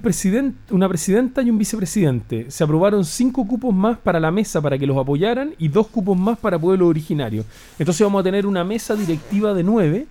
presidente, una presidenta y un vicepresidente. Se aprobaron cinco cupos más para la mesa para que los apoyaran y dos cupos más para pueblo originario. Entonces vamos a tener una mesa directiva de nueve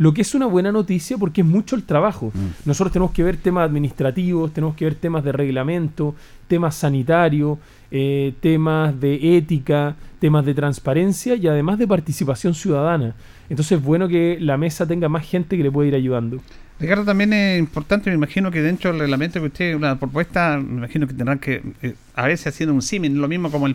lo que es una buena noticia porque es mucho el trabajo. Mm. Nosotros tenemos que ver temas administrativos, tenemos que ver temas de reglamento, temas sanitarios, eh, temas de ética, temas de transparencia y además de participación ciudadana. Entonces es bueno que la mesa tenga más gente que le pueda ir ayudando. Ricardo, también es importante, me imagino que dentro del reglamento que usted, una propuesta, me imagino que tendrán que, eh, a veces haciendo un símil, lo mismo como el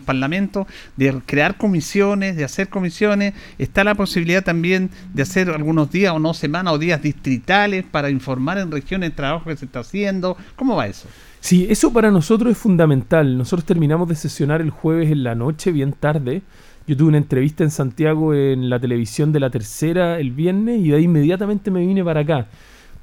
Parlamento, de crear comisiones, de hacer comisiones. Está la posibilidad también de hacer algunos días o no semanas o días distritales para informar en regiones el trabajo que se está haciendo. ¿Cómo va eso? Sí, eso para nosotros es fundamental. Nosotros terminamos de sesionar el jueves en la noche, bien tarde. Yo tuve una entrevista en Santiago en la televisión de la tercera el viernes y de ahí inmediatamente me vine para acá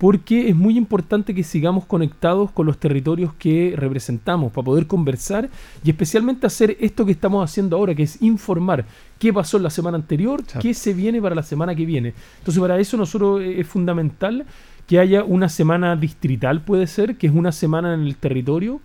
porque es muy importante que sigamos conectados con los territorios que representamos para poder conversar y especialmente hacer esto que estamos haciendo ahora, que es informar qué pasó en la semana anterior, qué se viene para la semana que viene. Entonces para eso nosotros eh, es fundamental que haya una semana distrital, puede ser, que es una semana en el territorio.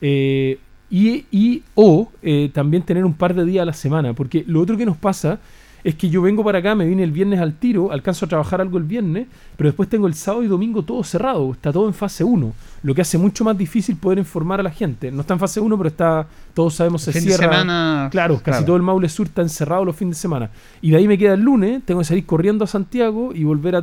Eh, y, y, o eh, también tener un par de días a la semana, porque lo otro que nos pasa es que yo vengo para acá, me vine el viernes al tiro, alcanzo a trabajar algo el viernes, pero después tengo el sábado y domingo todo cerrado, está todo en fase 1, lo que hace mucho más difícil poder informar a la gente. No está en fase 1, pero está, todos sabemos, se fin cierra. De semana, claro, casi todo el Maule Sur está encerrado los fines de semana. Y de ahí me queda el lunes, tengo que salir corriendo a Santiago y volver a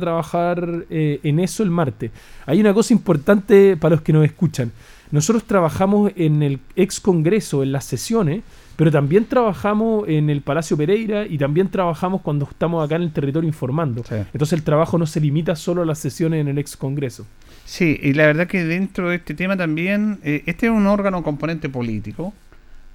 trabajar eh, en eso el martes. Hay una cosa importante para los que nos escuchan. Nosotros trabajamos en el ex Congreso, en las sesiones, pero también trabajamos en el Palacio Pereira y también trabajamos cuando estamos acá en el territorio informando. Entonces el trabajo no se limita solo a las sesiones en el ex Congreso. Sí, y la verdad que dentro de este tema también, eh, este es un órgano componente político,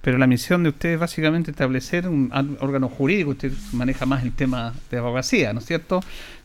pero la misión de usted es básicamente establecer un órgano jurídico, usted maneja más el tema de abogacía, ¿no es cierto?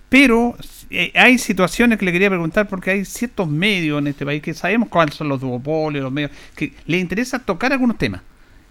Pero eh, hay situaciones que le quería preguntar porque hay ciertos medios en este país que sabemos cuáles son los duopolios, los medios, que le interesa tocar algunos temas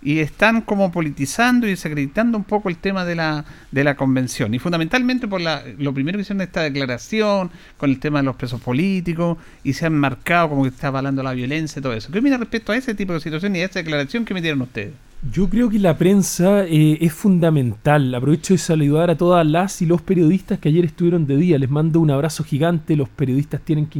y están como politizando y desacreditando un poco el tema de la, de la convención. Y fundamentalmente por la, lo primero que hicieron esta declaración con el tema de los presos políticos y se han marcado como que está avalando la violencia y todo eso. ¿Qué opina respecto a ese tipo de situación y a esa declaración que metieron ustedes? Yo creo que la prensa eh, es fundamental. Aprovecho de saludar a todas las y los periodistas que ayer estuvieron de día. Les mando un abrazo gigante. Los periodistas tienen que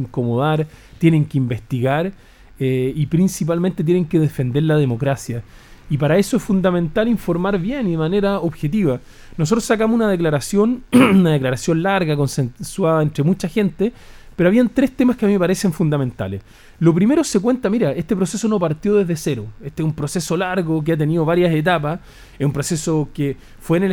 incomodar, tienen que investigar eh, y principalmente tienen que defender la democracia. Y para eso es fundamental informar bien y de manera objetiva. Nosotros sacamos una declaración, una declaración larga, consensuada entre mucha gente, pero habían tres temas que a mí me parecen fundamentales. Lo primero se cuenta, mira, este proceso no partió desde cero. Este es un proceso largo que ha tenido varias etapas. Es un proceso que fue en el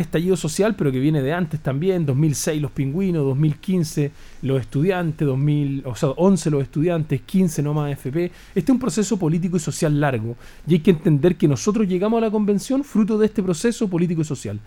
estallido social, pero que viene de antes también. 2006 los pingüinos, 2015 los estudiantes, 2011 los estudiantes, 15 no más FP. Este es un proceso político y social largo. Y hay que entender que nosotros llegamos a la convención fruto de este proceso político y social.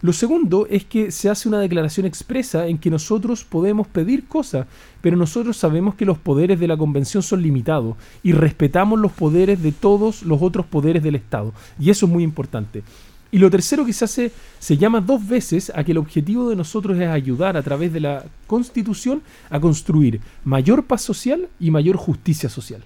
Lo segundo es que se hace una declaración expresa en que nosotros podemos pedir cosas, pero nosotros sabemos que los poderes de la convención son limitados y respetamos los poderes de todos los otros poderes del Estado. Y eso es muy importante. Y lo tercero que se hace, se llama dos veces a que el objetivo de nosotros es ayudar a través de la Constitución a construir mayor paz social y mayor justicia social.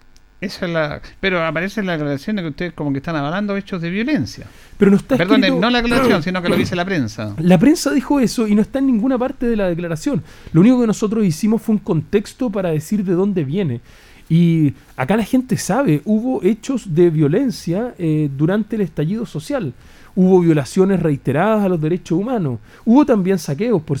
Esa es la, pero aparece en la declaración de que ustedes como que están avalando hechos de violencia. Pero no está Perdón, no la declaración, sino que lo dice la prensa. La prensa dijo eso y no está en ninguna parte de la declaración. Lo único que nosotros hicimos fue un contexto para decir de dónde viene. Y acá la gente sabe, hubo hechos de violencia eh, durante el estallido social. Hubo violaciones reiteradas a los derechos humanos. Hubo también saqueos, por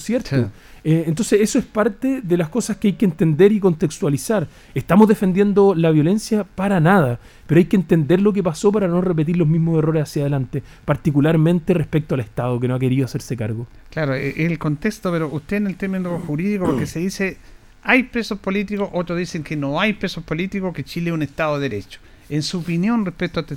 cierto. Eh, entonces eso es parte de las cosas que hay que entender y contextualizar. ¿Estamos defendiendo la violencia? Para nada, pero hay que entender lo que pasó para no repetir los mismos errores hacia adelante, particularmente respecto al Estado que no ha querido hacerse cargo. Claro, es el contexto, pero usted en el término jurídico, porque se dice hay presos políticos, otros dicen que no hay presos políticos, que Chile es un Estado de Derecho. En su opinión respecto a esta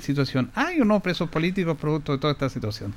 situación, ¿hay o no presos políticos producto de toda esta situación?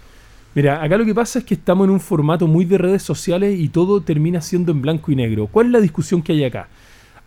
Mira, acá lo que pasa es que estamos en un formato muy de redes sociales y todo termina siendo en blanco y negro. ¿Cuál es la discusión que hay acá?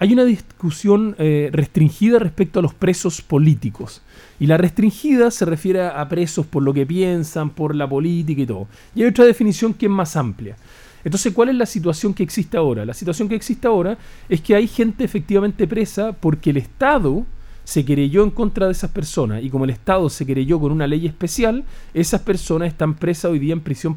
Hay una discusión eh, restringida respecto a los presos políticos. Y la restringida se refiere a presos por lo que piensan, por la política y todo. Y hay otra definición que es más amplia. Entonces, ¿cuál es la situación que existe ahora? La situación que existe ahora es que hay gente efectivamente presa porque el Estado se querelló en contra de esas personas y como el Estado se querelló con una ley especial, esas personas están presas hoy día en prisión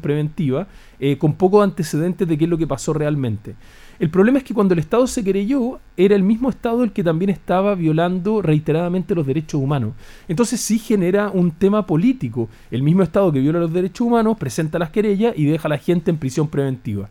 preventiva eh, con pocos antecedentes de qué es lo que pasó realmente. El problema es que cuando el Estado se querelló, era el mismo Estado el que también estaba violando reiteradamente los derechos humanos. Entonces sí genera un tema político. El mismo Estado que viola los derechos humanos presenta las querellas y deja a la gente en prisión preventiva.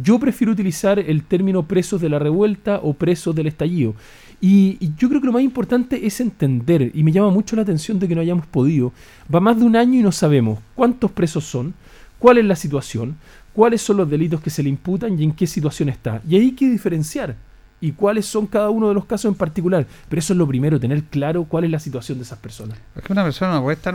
Yo prefiero utilizar el término presos de la revuelta o presos del estallido. Y, yo creo que lo más importante es entender, y me llama mucho la atención de que no hayamos podido. Va más de un año y no sabemos cuántos presos son, cuál es la situación, cuáles son los delitos que se le imputan y en qué situación está. Y ahí hay que diferenciar y cuáles son cada uno de los casos en particular. Pero eso es lo primero, tener claro cuál es la situación de esas personas. Porque una persona puede estar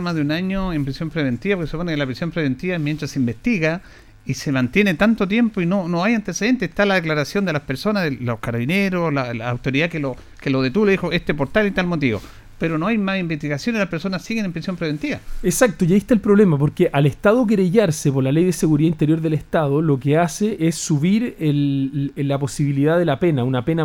más de un año en prisión preventiva, porque supone que la prisión preventiva mientras se investiga y se mantiene tanto tiempo y no, no hay antecedentes. Está la declaración de las personas, de los carabineros, la, la autoridad que lo, que lo detuvo, le dijo este portal y tal motivo pero no hay más investigación y las personas siguen en prisión preventiva. Exacto, y ahí está el problema, porque al Estado querellarse por la ley de seguridad interior del Estado, lo que hace es subir el, la posibilidad de la pena, una pena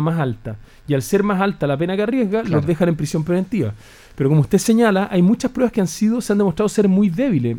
más alta. Y al ser más alta la pena que arriesga, los dejan en prisión preventiva. Pero como usted señala, hay muchas pruebas que han sido, se han demostrado ser muy débiles.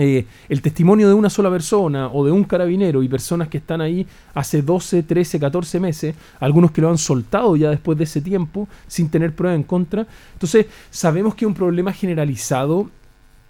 Eh, el testimonio de una sola persona o de un carabinero y personas que están ahí hace 12, 13, 14 meses, algunos que lo han soltado ya después de ese tiempo sin tener prueba en contra. Entonces, sabemos que es un problema generalizado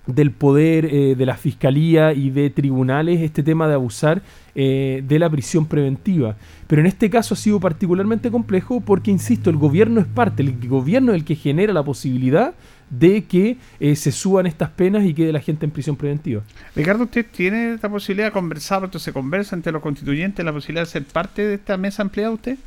del poder eh, de la fiscalía y de tribunales este tema de abusar eh, de la prisión preventiva. Pero en este caso ha sido particularmente complejo porque, insisto, el gobierno es parte, el gobierno es el que genera la posibilidad de que eh, se suban estas penas y quede la gente en prisión preventiva. Ricardo, ¿usted tiene esta posibilidad de conversar, entonces se conversa entre los constituyentes, la posibilidad de ser parte de esta mesa ampliada usted?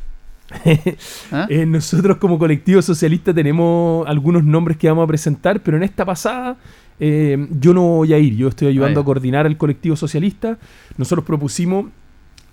¿Ah? Eh, nosotros como colectivo socialista tenemos algunos nombres que vamos a presentar, pero en esta pasada eh, yo no voy a ir, yo estoy ayudando Ah, a coordinar el colectivo socialista. Nosotros propusimos,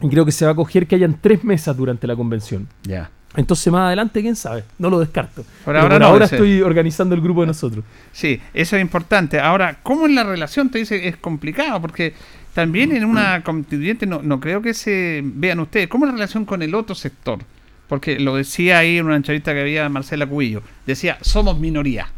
y creo que se va a coger que hayan tres mesas durante la convención. Ya. Entonces más adelante, quién sabe, no lo descarto. Por ahora por no, ahora ese- estoy organizando el grupo de nosotros. Sí, eso es importante. Ahora, ¿cómo es la relación? Te dice, es complicado, porque también en una constituyente no, no creo que se vean ustedes. ¿Cómo es la relación con el otro sector? Porque lo decía ahí en una entrevista que había Marcela Cubillo. Decía, somos minoría.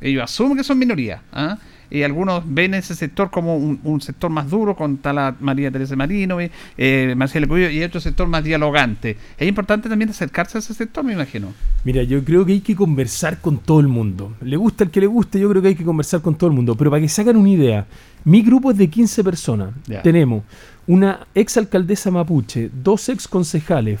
Ellos asumen que son minoría. ¿ah? Y algunos ven ese sector como un, un sector más duro, con tal a María Teresa Marino, eh, Marcela Cubillo, y otro sector más dialogante. Es importante también acercarse a ese sector, me imagino. Mira, yo creo que hay que conversar con todo el mundo. Le gusta el que le guste, yo creo que hay que conversar con todo el mundo. Pero para que se hagan una idea, mi grupo es de 15 personas. Tenemos una ex alcaldesa mapuche, dos ex concejales,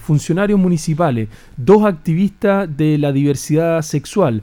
funcionarios municipales, dos activistas de la diversidad sexual,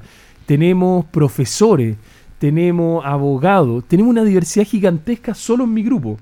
tenemos profesores, tenemos abogados, tenemos una diversidad gigantesca solo en mi grupo.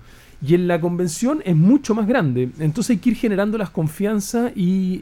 Y en la convención es mucho más grande. Entonces hay que ir generando las confianzas y,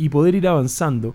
y- poder ir avanzando.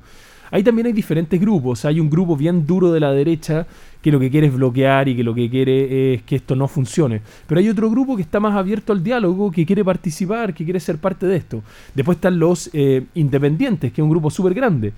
Ahí también hay diferentes grupos. Hay un grupo bien duro de la derecha que lo que quiere es bloquear y que lo que quiere es que esto no funcione. Pero hay otro grupo que está más abierto al diálogo, que quiere participar, que quiere ser parte de esto. Después están los eh, independientes, que es un grupo súper grande,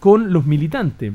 con los militantes.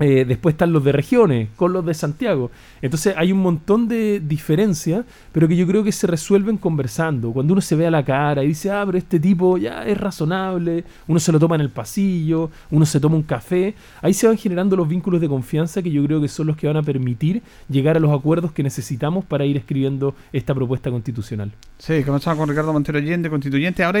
Eh, después están los de regiones, con los de Santiago. Entonces hay un montón de diferencias, pero que yo creo que se resuelven conversando. Cuando uno se ve a la cara y dice, ah, pero este tipo ya es razonable, uno se lo toma en el pasillo, uno se toma un café, ahí se van generando los vínculos de confianza que yo creo que son los que van a permitir llegar a los acuerdos que necesitamos para ir escribiendo esta propuesta constitucional. Sí, comenzamos con Ricardo Montero Allende, constituyente. Ahora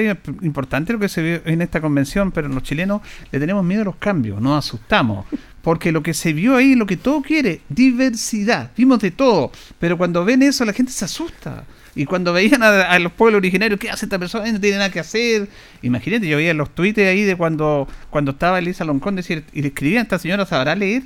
es importante lo que se vio en esta convención, pero los chilenos le tenemos miedo a los cambios, nos asustamos. Porque lo que se vio ahí, lo que todo quiere, diversidad. Vimos de todo, pero cuando ven eso la gente se asusta. Y cuando veían a, los pueblos originarios, ¿qué hace esta persona? No tiene nada que hacer. Imagínate, yo veía los tweets ahí de cuando, cuando estaba Elisa Loncón decir, y le escribían, esta señora sabrá leer.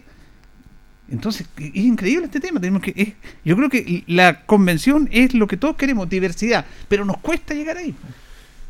Entonces, es increíble este tema. Tenemos que, yo creo que la convención es lo que todos queremos, diversidad, pero nos cuesta llegar ahí.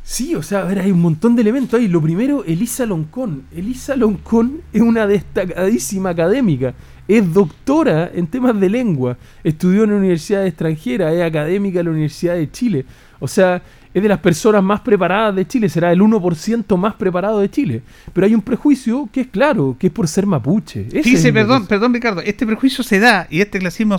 Sí, o sea, a ver, hay un montón de elementos ahí. Lo primero, Elisa Loncón. Elisa Loncón es una destacadísima académica. Es doctora en temas de lengua. Estudió en universidades extranjeras. Es académica en la Universidad de Chile. O sea, es de las personas más preparadas de Chile. Será el 1% más preparado de Chile. Pero hay un prejuicio que es claro, que es por ser mapuche. Ese es Dice, el perdón, prejuicio. perdón Ricardo, este prejuicio se da y este clasismo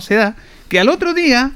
se da que al otro día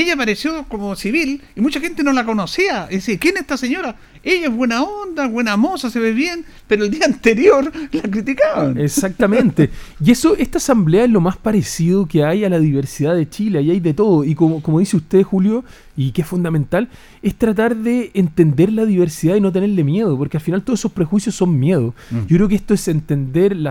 ella apareció como civil y mucha gente no la conocía. Es decir, ¿quién es esta señora? Ella es buena onda, buena moza, se ve bien, pero el día anterior la criticaban. Exactamente. Y eso, esta asamblea es lo más parecido que hay a la diversidad de Chile, ahí hay de todo. Y como, como dice usted, Julio, y que es fundamental, es tratar de entender la diversidad y no tenerle miedo, porque al final todos esos prejuicios son miedo. Mm. Yo creo que esto es entender la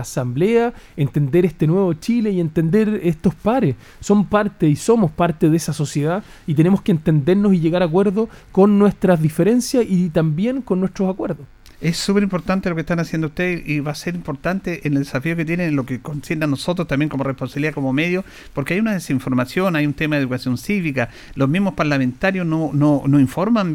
asamblea, entender este nuevo Chile y entender estos pares. Son parte y somos parte de esa sociedad y tenemos que entendernos y llegar a acuerdos con nuestras diferencias y también con nuestros acuerdos. Es súper importante lo que están haciendo ustedes y va a ser importante en el desafío que tienen, en lo que concierne a nosotros también como responsabilidad como medio, porque hay una desinformación, hay un tema de educación cívica, los mismos parlamentarios no, no, no informan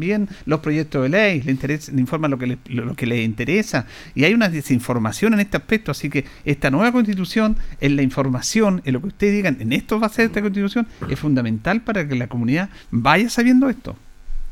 bien los proyectos de ley, le, interesa, le informan lo que, les, lo, que les interesa, y hay una desinformación en este aspecto, así que esta nueva constitución, en la información, en lo que ustedes digan, en esto va a ser esta constitución, es fundamental para que la comunidad vaya sabiendo esto.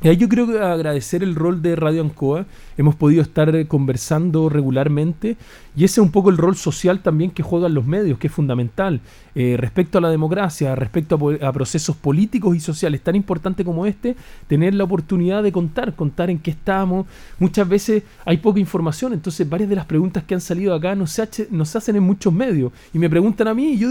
Y ahí yo creo que agradecer el rol de Radio Ancoa. Hemos podido estar conversando regularmente y ese es un poco el rol social también que juegan los medios, que es fundamental eh, respecto a la democracia, respecto a, a, procesos políticos y sociales tan importante como este, tener la oportunidad de contar, contar en qué estamos. Muchas veces hay poca información, entonces varias de las preguntas que han salido acá no se, no se hacen en muchos medios y me preguntan a mí y yo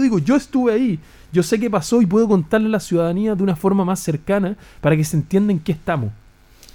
digo, yo estuve ahí. Yo sé qué pasó y puedo contarle a la ciudadanía de una forma más cercana para que se entienda en qué estamos.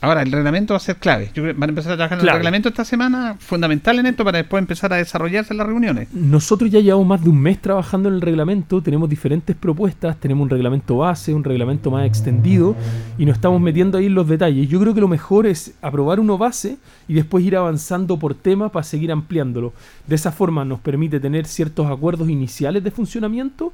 Ahora, el reglamento va a ser clave. Van a empezar a trabajar en el reglamento esta semana, fundamental en esto para después empezar a desarrollarse en las reuniones. Nosotros ya llevamos más de un mes trabajando en el reglamento, tenemos diferentes propuestas, tenemos un reglamento base, un reglamento más extendido y nos estamos metiendo ahí en los detalles. Yo creo que lo mejor es aprobar uno base y después ir avanzando por tema para seguir ampliándolo. De esa forma nos permite tener ciertos acuerdos iniciales de funcionamiento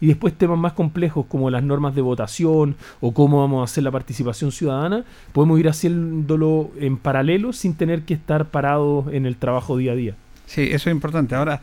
y después temas más complejos como las normas de votación o cómo vamos a hacer la participación ciudadana, podemos ir haciendo en paralelo sin tener que estar parado en el trabajo día a día. Sí, eso es importante. Ahora,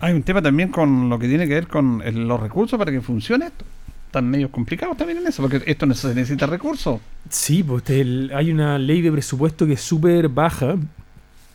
hay un tema también con lo que tiene que ver con los recursos para que funcione esto. Están medio complicados también en eso, porque esto necesita recursos. Sí, pues hay una ley de presupuesto que es súper baja.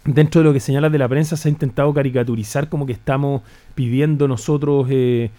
Dentro de lo que señala de la prensa se ha intentado caricaturizar como que estamos pidiendo nosotros eh,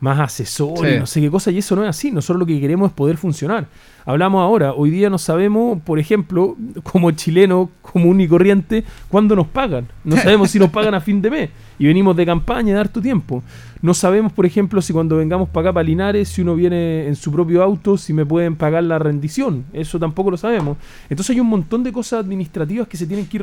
más asesores, no sé qué cosa, y eso no es así. Nosotros lo que queremos es poder funcionar. Hablamos ahora, hoy día no sabemos, por ejemplo, como chileno común y corriente, cuándo nos pagan. No sabemos si nos pagan a fin de mes y venimos de campaña de dar tu tiempo. No sabemos, por ejemplo, si cuando vengamos para acá, para Linares, si uno viene en su propio auto, si me pueden pagar la rendición. Eso tampoco lo sabemos. Entonces hay un montón de cosas administrativas que se tienen que ir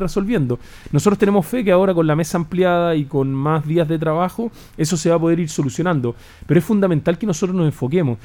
resolviendo. Nosotros tenemos fe que ahora con la mesa ampliada y con más días de trabajo, eso se va a poder ir solucionando. Pero es fundamental que nosotros nos enfoquemos.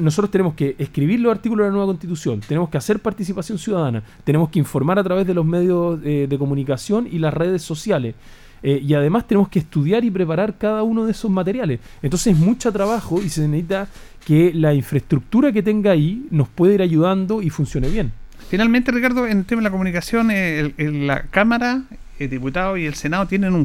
Nosotros tenemos que escribir los artículos de nueva constitución, tenemos que hacer participación ciudadana, tenemos que informar a través de los medios eh, de comunicación y las redes sociales. Eh, y además tenemos que estudiar y preparar cada uno de esos materiales. Entonces es mucho trabajo y se necesita que la infraestructura que tenga ahí nos pueda ir ayudando y funcione bien. Finalmente, Ricardo, en el tema de la comunicación, eh, la Cámara, el diputado y el Senado tienen un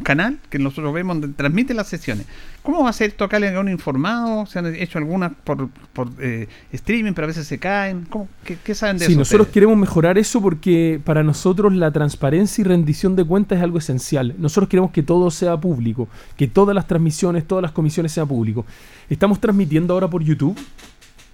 canal que nosotros vemos donde transmite las sesiones. ¿Cómo va a ser esto acá? ¿Le han informado? ¿Se han hecho algunas por, por eh, streaming, pero a veces se caen? ¿Cómo, qué, saben de eso? Sí, nosotros queremos mejorar eso porque para nosotros la transparencia y rendición de cuentas es algo esencial. Nosotros queremos que todo sea público, que todas las transmisiones, todas las comisiones sean público. Estamos transmitiendo ahora por YouTube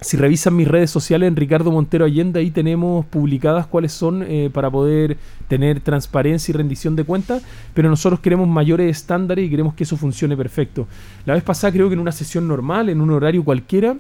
si revisan mis redes sociales en Ricardo Montero Allende, ahí tenemos publicadas cuáles son eh, para poder tener transparencia y rendición de cuentas, pero nosotros queremos mayores estándares y queremos que eso funcione perfecto. La vez pasada creo que en una sesión normal, en un horario cualquiera,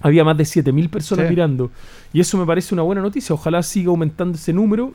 había más de 7.000 personas mirando. Y eso me parece una buena noticia. Ojalá siga aumentando ese número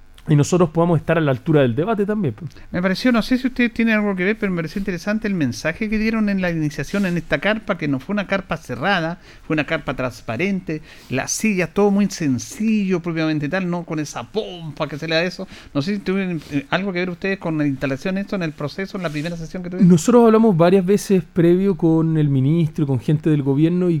y nosotros podamos estar a la altura del debate también. Me pareció, no sé si ustedes tienen algo que ver, pero me pareció interesante el mensaje que dieron en la iniciación en esta carpa, que no fue una carpa cerrada, fue una carpa transparente, las sillas, todo muy sencillo, propiamente tal, no con esa pompa que se le da eso. No sé si tuvieron eh, algo que ver ustedes con la instalación esto en el proceso, en la primera sesión que tuvieron. Nosotros hablamos varias veces previo con el ministro, con gente del gobierno, y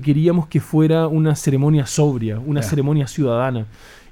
queríamos que fuera una ceremonia sobria, una ceremonia ciudadana.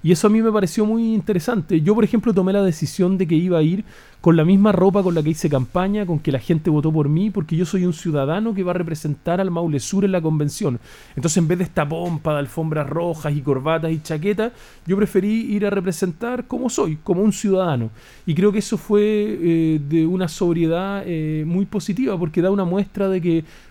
Y eso a mí me pareció muy interesante. Yo, por ejemplo, tomé la decisión de que iba a ir con la misma ropa con la que hice campaña, con que la gente votó por mí, porque yo soy un ciudadano que va a representar al Maule Sur en la convención. Entonces, en vez de esta pompa de alfombras rojas y corbatas y chaquetas, yo preferí ir a representar como soy, como un ciudadano. Y creo que eso fue eh, de una sobriedad eh, muy positiva, porque da una muestra de que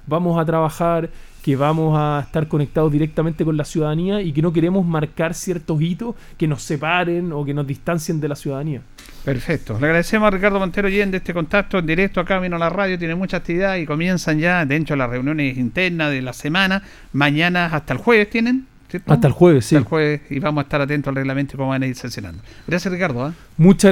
vamos a trabajar que vamos a estar conectados directamente con la ciudadanía y que no queremos marcar ciertos hitos que nos separen o que nos distancien de la ciudadanía. Perfecto. Le agradecemos a Ricardo Montero Allende este contacto en directo acá, vino a la radio, tiene mucha actividad y comienzan ya dentro de las reuniones internas de la semana. Mañana hasta el jueves tienen. Hasta el jueves, sí. Hasta el jueves y vamos a estar atentos al reglamento y cómo van a ir sancionando. Gracias, Ricardo. ¿ah? Muchas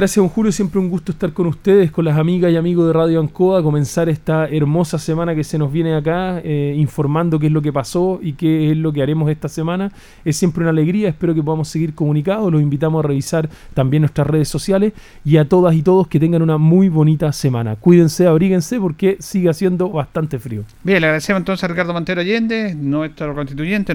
gracias, don Julio. Siempre un gusto estar con ustedes, con las amigas y amigos de Radio Ancoa, comenzar esta hermosa semana que se nos viene acá, eh, informando qué es lo que pasó y qué es lo que haremos esta semana. Es siempre una alegría, espero que podamos seguir comunicados. Los invitamos a revisar también nuestras redes sociales y a todas y todos que tengan una muy bonita semana. Cuídense, abríguense porque sigue haciendo bastante frío. Bien, le agradecemos entonces a Ricardo Montero Allende, nuestro constituyente,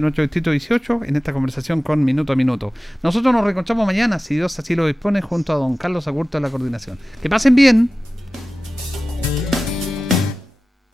nuestro distrito 18 en esta conversación con Minuto a Minuto. Nosotros nos reencontramos mañana, si Dios así lo dispone, junto a don Carlos Agurto de la coordinación. Que pasen bien.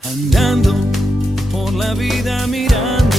Andando por la vida mirando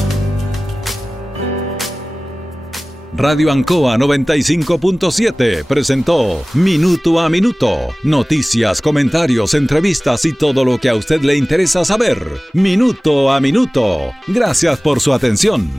Radio Ancoa 95.7 presentó Minuto a Minuto. Noticias, comentarios, entrevistas y todo lo que a usted le interesa saber. Minuto a Minuto. Gracias por su atención.